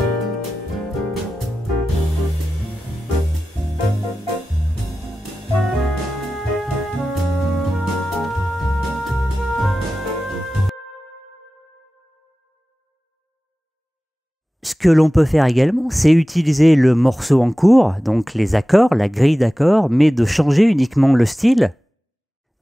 Que l'on peut faire également, c'est utiliser le morceau en cours, donc les accords, la grille d'accords, mais de changer uniquement le style.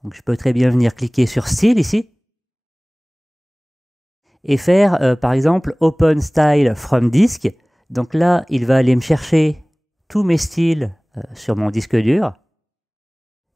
Donc je peux très bien venir cliquer sur style ici et faire euh, par exemple Open Style from Disk. Donc là, il va aller me chercher tous mes styles euh, sur mon disque dur.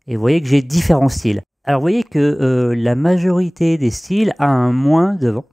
Et vous voyez que j'ai différents styles. Alors vous voyez que euh, la majorité des styles a un moins devant.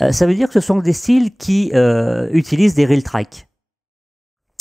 Euh, ça veut dire que ce sont des styles qui euh, utilisent des real tracks.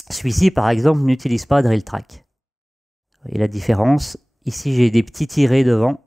Celui-ci, par exemple, n'utilise pas de real track. Voyez la différence Ici, j'ai des petits tirés devant.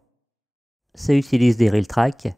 Ça utilise des real tracks.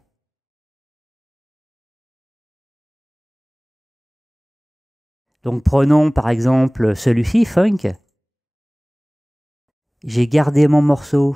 Donc prenons par exemple celui-ci, Funk. J'ai gardé mon morceau,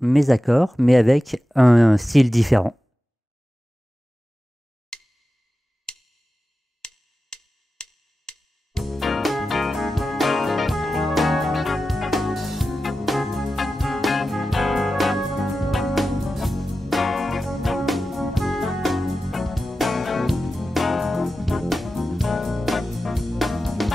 mes accords, mais avec un style différent.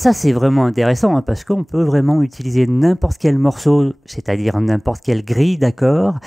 Ça, c'est vraiment intéressant hein, parce qu'on peut vraiment utiliser n'importe quel morceau, c'est-à-dire n'importe quelle grille d'accords,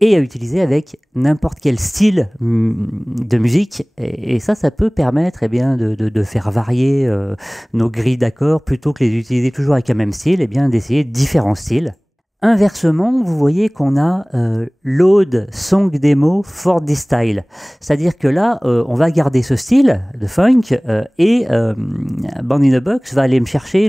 et à utiliser avec n'importe quel style mm, de musique. Et, ça, ça peut permettre eh bien, de, faire varier euh, nos grilles d'accords plutôt que les utiliser toujours avec un même style, eh bien d'essayer différents styles. Inversement, vous voyez qu'on a euh, load song demo for this style. C'est-à-dire que là, euh, on va garder ce style de funk et Band in a Box va aller me chercher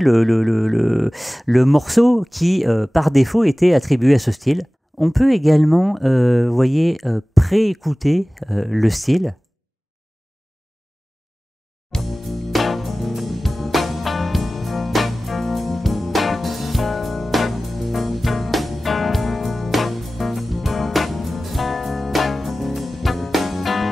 le, morceau qui, par défaut, était attribué à ce style. On peut également, euh, vous voyez, euh, pré-écouter euh, le style.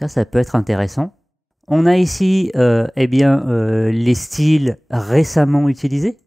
Ça, ça peut être intéressant. On a ici eh bien, les styles récemment utilisés.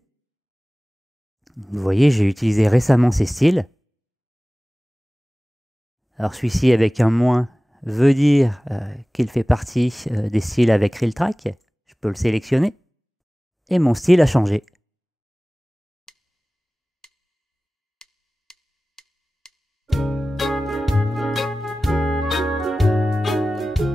Vous voyez, j'ai utilisé récemment ces styles. Alors celui-ci avec un moins veut dire euh, qu'il fait partie euh, des styles avec Track. Je peux le sélectionner. Et mon style a changé.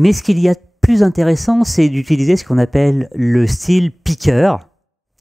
Mais ce qu'il y a de plus intéressant, c'est d'utiliser ce qu'on appelle le style picker.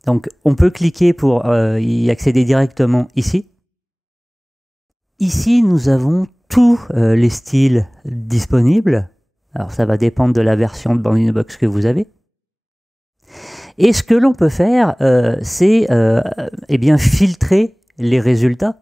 Donc on peut cliquer pour euh, y accéder directement ici. Ici, nous avons tous euh, les styles disponibles. Alors ça va dépendre de la version de Box que vous avez. Et ce que l'on peut faire, euh, c'est eh bien filtrer les résultats.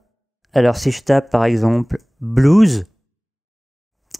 Alors si je tape par exemple blues,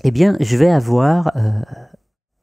eh bien, je vais avoir euh,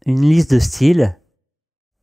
une liste de styles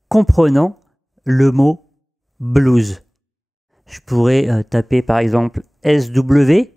comprenant le mot blues. Je pourrais euh, taper par exemple SW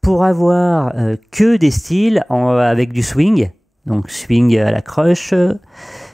pour avoir euh, que des styles avec du swing. Donc swing à la crush,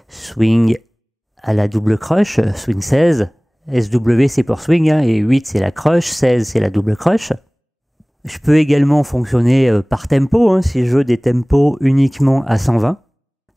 swing à la double crush, swing 16. SW c'est pour swing hein, et 8 c'est la crush, 16 c'est la double crush. Je peux également fonctionner euh, par tempo, hein, si je veux des tempos uniquement à 120.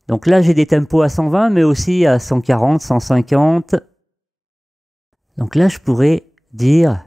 Donc là, j'ai des tempos à 120, mais aussi à 140, 150. Donc là, je pourrais dire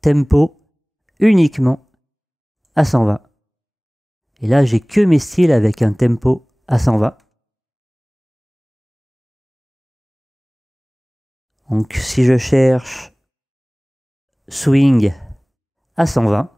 tempo uniquement à 120. Et là, j'ai que mes styles avec un tempo à 120. Donc si je cherche swing à 120.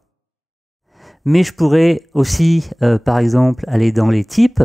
Mais je pourrais aussi, euh, par exemple, aller dans les types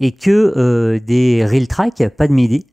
et que euh, des real track, pas de MIDI.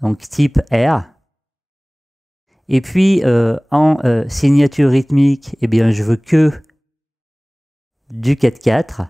Donc type R. Et puis euh, en signature rythmique, eh bien je veux que du 4-4.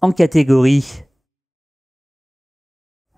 En catégorie,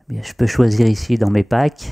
je peux choisir ici dans mes packs.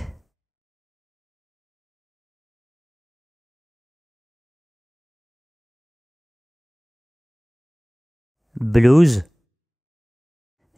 Blues.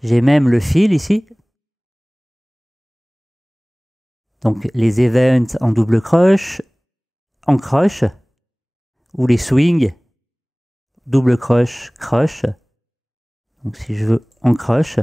J'ai même le fil ici. Donc les events en double croche, en croche, ou les swings, double croche, croche. Donc si je veux en croche.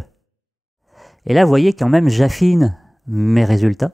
Et là, vous voyez quand même, j'affine mes résultats.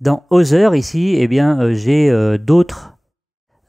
Dans Other, ici, eh bien, euh, j'ai euh, d'autres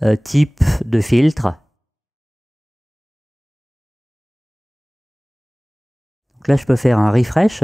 euh, types de filtres. Donc là, je peux faire un refresh.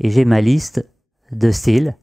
Et j'ai ma liste de styles.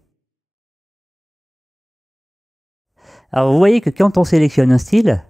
Alors vous voyez que quand on sélectionne un style,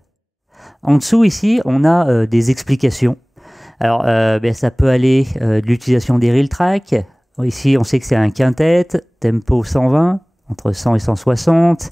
en dessous ici, on a euh, des explications. Alors euh, ben, ça peut aller euh, de l'utilisation des real tracks. Ici, on sait que c'est un quintet, tempo 120, entre 100 et 160.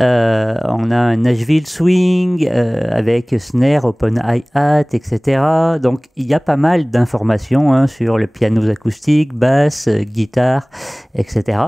Euh, on a un Nashville Swing avec snare, open hi-hat, etc. Donc il y a pas mal d'informations hein, sur le piano acoustique, basse, guitare, etc.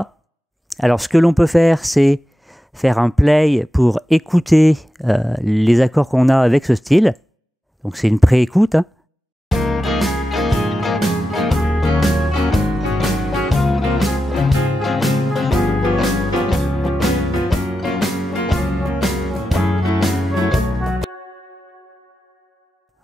Alors ce que l'on peut faire, c'est faire un play pour écouter les accords qu'on a avec ce style. Donc c'est une pré-écoute.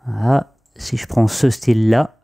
Hein. si je prends ce style-là,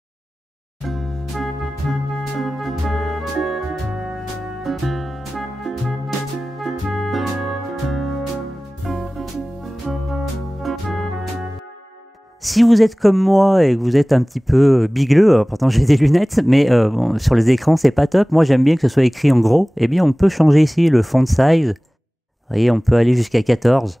Si vous êtes comme moi et que vous êtes un petit peu bigleux, euh, pourtant j'ai des lunettes, mais euh, sur les écrans c'est pas top. Moi j'aime bien que ce soit écrit en gros. Eh bien on peut changer ici le font size. Vous voyez, on peut aller jusqu'à 14.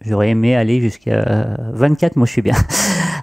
J'aurais aimé aller jusqu'à 24, moi je suis bien.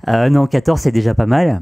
Euh, non, 14 c'est déjà pas mal.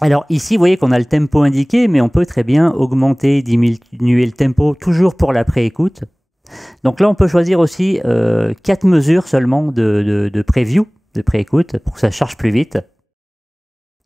Alors ici, vous voyez qu'on a le tempo indiqué, mais on peut très bien augmenter, diminuer le tempo, toujours pour la pré-écoute. Donc là, on peut choisir aussi euh, 4 mesures seulement de, de, preview, de pré-écoute, pour que ça charge plus vite.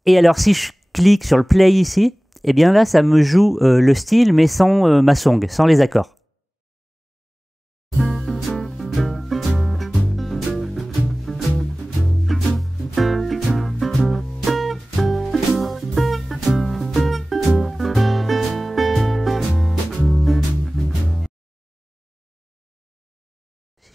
Et alors si je clique sur le play ici, eh bien là, ça me joue euh, le style, mais sans euh, ma song, sans les accords.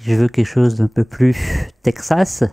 Je veux quelque chose d'un peu plus Texas?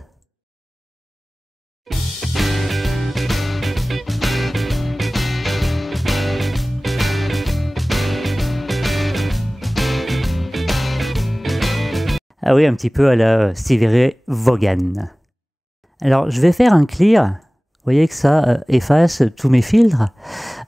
Ah oui, un petit peu à la Stevie Vaughan. Alors, je vais faire un clear. Vous voyez que ça euh, efface tous mes filtres.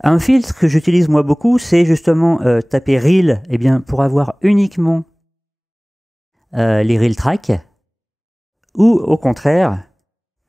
Un filtre que j'utilise moi beaucoup, c'est justement euh, taper Reel eh bien, pour avoir uniquement euh, les real tracks, ou au contraire,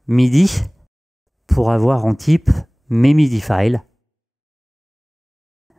MIDI pour avoir en type mes MIDI files.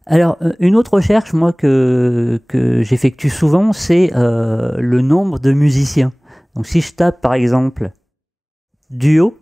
Alors, euh, une autre recherche, moi, que, que j'effectue souvent, c'est euh, le nombre de musiciens. Donc, si je tape, par exemple, duo,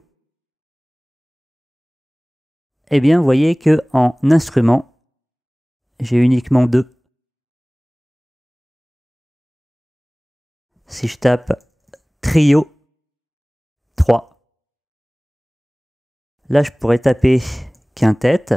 eh bien, vous voyez que en instrument, j'ai uniquement deux. Si je tape trio 3, là je pourrais taper quintette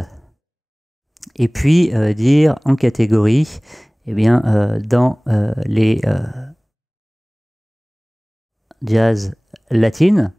et puis euh, dire en catégorie, eh bien, euh, dans euh, les jazz latines,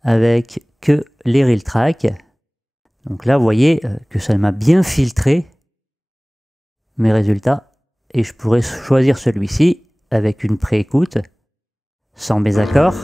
avec que les real tracks. Donc là, vous voyez que ça m'a bien filtré mes résultats et je pourrais choisir celui-ci avec une préécoute, sans mes accords.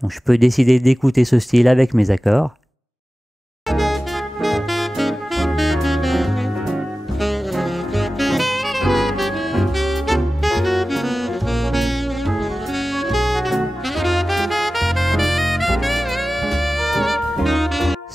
Donc je peux décider d'écouter ce style avec mes accords.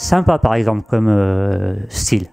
Sympa par exemple comme euh, style.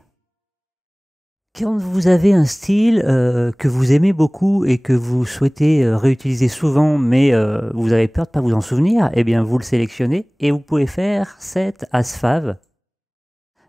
Quand vous avez un style euh, que vous aimez beaucoup et que vous souhaitez euh, réutiliser souvent, mais vous avez peur de ne pas vous en souvenir, eh bien vous le sélectionnez et vous pouvez faire set as fav.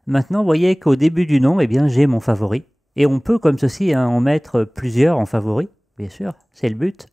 Maintenant, vous voyez qu'au début du nom, eh bien j'ai mon favori. Et on peut comme ceci hein, en mettre plusieurs en favori, bien sûr, c'est le but.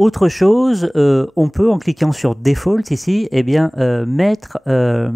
Autre chose, euh, on peut en cliquant sur Default ici, eh euh, mettre euh,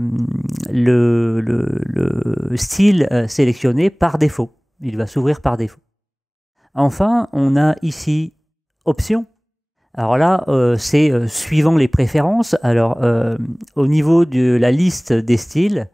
le, style sélectionné par défaut. Il va s'ouvrir par défaut. Enfin, on a ici Options. Alors là, c'est suivant les préférences. Alors, au niveau de la liste des styles,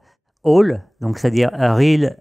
All, donc c'est-à-dire Real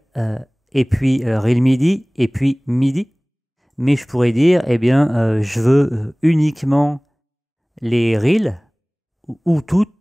et puis Real MIDI et puis MIDI mais je pourrais dire, eh bien, euh, je veux euh, uniquement les reels, ou, toutes,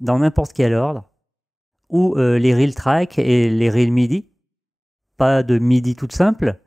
dans n'importe quel ordre, ou euh, les reel track et les reel MIDI, pas de MIDI toute simple,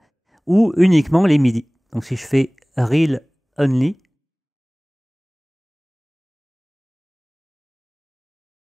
ou uniquement les MIDI. Donc si je fais reel only.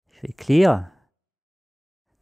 Je fais clear.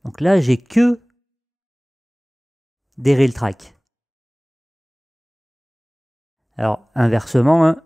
Donc là, j'ai que des rail tracks. Alors, inversement, hein,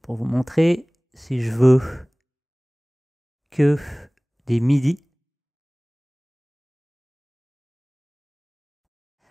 pour vous montrer, si je veux que des MIDI,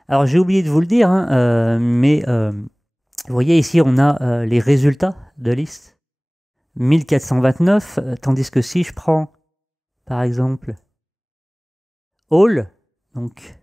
Alors j'ai oublié de vous le dire, hein, euh, mais euh, vous voyez ici on a euh, les résultats de liste. 1429, tandis que si je prends par exemple All, donc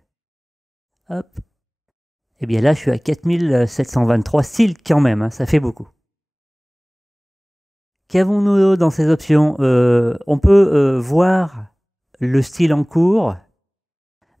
hop, eh bien là je suis à 4723 styles quand même, hein, ça fait beaucoup. Qu'avons-nous dans ces options? On peut voir le style en cours,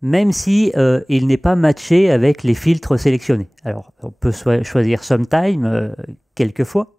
même si euh, il n'est pas matché avec les filtres sélectionnés. Alors, on peut choisir Sometime euh, quelquefois,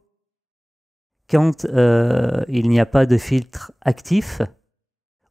quand euh, il n'y a pas de filtre actif,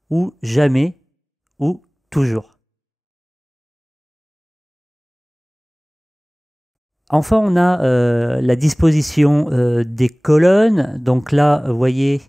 ou jamais, ou toujours. Enfin, on a la disposition des colonnes. Donc là, vous voyez,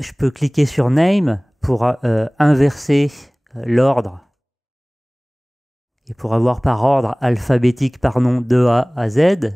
je peux cliquer sur Name pour euh, inverser euh, l'ordre et pour avoir par ordre alphabétique par nom de A à Z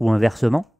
ou inversement.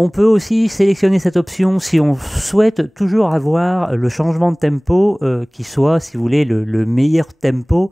On peut aussi sélectionner cette option si on souhaite toujours avoir le changement de tempo euh, qui soit, si vous voulez, le, meilleur tempo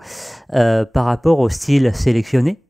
par rapport au style sélectionné.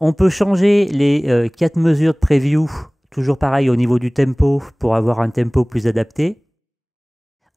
On peut changer les euh, quatre mesures de preview, toujours pareil au niveau du tempo, pour avoir un tempo plus adapté.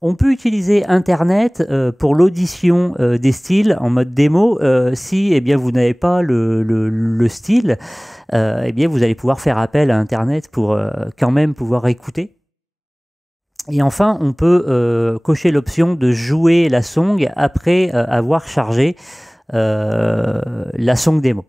On peut utiliser Internet euh, pour l'audition euh, des styles en mode démo. si eh bien, vous n'avez pas le, style, eh bien, vous allez pouvoir faire appel à Internet pour quand même pouvoir écouter. Et enfin, on peut cocher l'option de jouer la song après avoir chargé la song démo.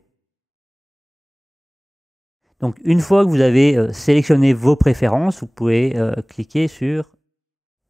Donc une fois que vous avez euh, sélectionné vos préférences, vous pouvez euh, cliquer sur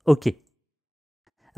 OK.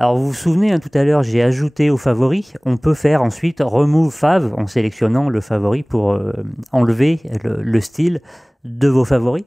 Alors vous vous souvenez, hein, tout à l'heure j'ai ajouté au favori. On peut faire ensuite Remove Fav en sélectionnant le favori pour euh, enlever le, style de vos favoris.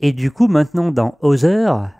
Et du coup maintenant dans Other,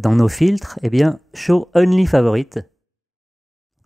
dans nos filtres, eh bien Show Only Favorite.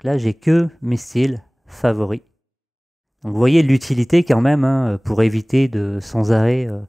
là j'ai que mes styles favoris. Donc vous voyez l'utilité quand même hein, pour éviter de sans arrêt euh,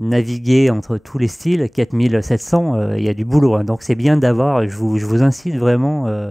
naviguer entre tous les styles. 4700, euh, il y a du boulot. Hein. donc c'est bien d'avoir, je vous, incite vraiment euh,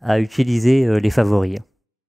à utiliser les favoris.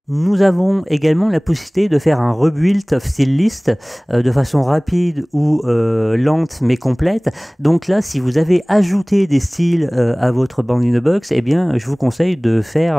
Nous avons également la possibilité de faire un rebuild of style list euh, de façon rapide ou euh, lente mais complète. Donc là, si vous avez ajouté des styles euh, à votre band in the box, eh bien, je vous conseille de faire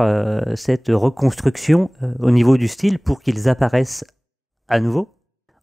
cette reconstruction au niveau du style pour qu'ils apparaissent à nouveau.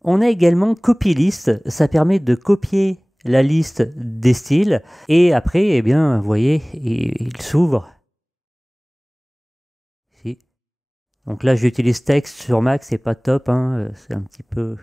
On a également copy list. Ça permet de copier la liste des styles et après, eh bien, vous voyez, il s'ouvre Donc là, j'utilise texte sur Mac, c'est pas top, hein, euh, c'est un petit peu.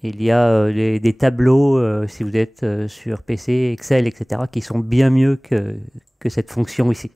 Il y a euh, des, tableaux, euh, si vous êtes sur PC, Excel, etc., qui sont bien mieux que cette fonction ici.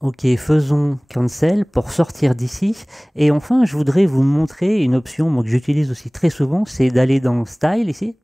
Ok, faisons cancel pour sortir d'ici. Et enfin, je voudrais vous montrer une option que j'utilise aussi très souvent, c'est d'aller dans Style ici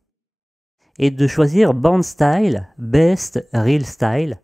et de choisir Band Style, Best Real Style.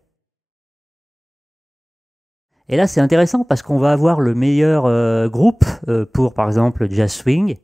Et là, c'est intéressant parce qu'on va avoir le meilleur euh, groupe euh, pour, par exemple, Jazz Swing,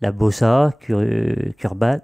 la bossa, curbat,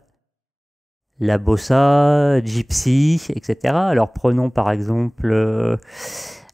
la bossa, gypsy, etc. Alors prenons par exemple, euh,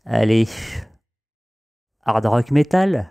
allez, hard rock metal.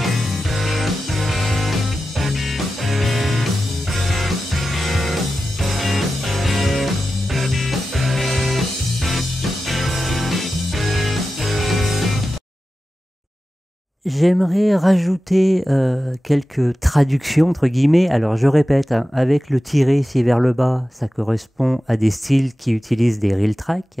J'aimerais rajouter euh, quelques traductions, entre guillemets. Alors je répète, hein, avec le tiré ici vers le bas, ça correspond à des styles qui utilisent des reel tracks.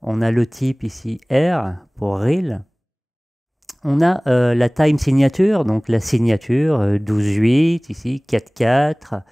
On a le type ici R pour reel. On a euh, la time signature, donc la signature 12-8, euh, ici 4-4.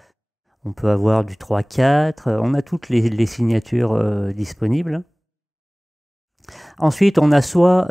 On peut avoir du 3-4. On a toutes les, signatures disponibles. Ensuite, on a soit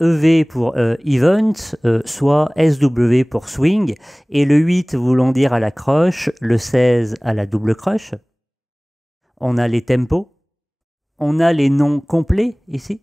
EV pour euh, Event, euh, soit SW pour Swing, et le 8 voulant dire à la croche, le 16 à la double croche. On a les tempos, on a les noms complets ici,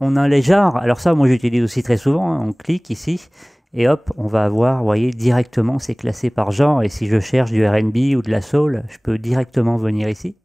on a les genres, alors ça moi j'utilise aussi très souvent, hein. on clique ici, et hop, on va avoir, vous voyez, directement c'est classé par genre, et si je cherche du RB ou de la soul, je peux directement venir ici.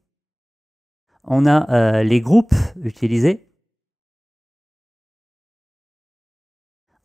On a euh, les groupes utilisés,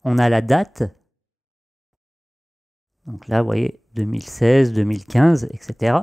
on a la date. Donc là, vous voyez, 2016, 2015, etc.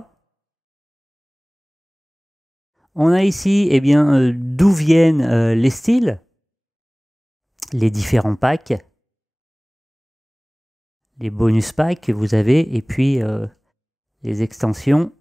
On a ici eh bien, euh, d'où viennent euh, les styles, les différents packs, les bonus packs que vous avez, et puis euh, les extensions,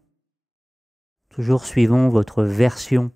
toujours suivant votre version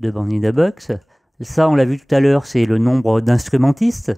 de Bandit Box. Ça, on l'a vu tout à l'heure, c'est le nombre d'instrumentistes.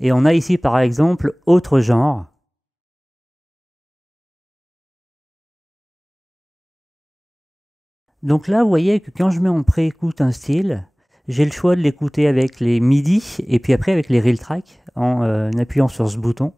Et on a ici par exemple autre genre. Donc là, vous voyez que quand je mets en pré-écoute un style, j'ai le choix de l'écouter avec les MIDI et puis après avec les real tracks en euh, appuyant sur ce bouton.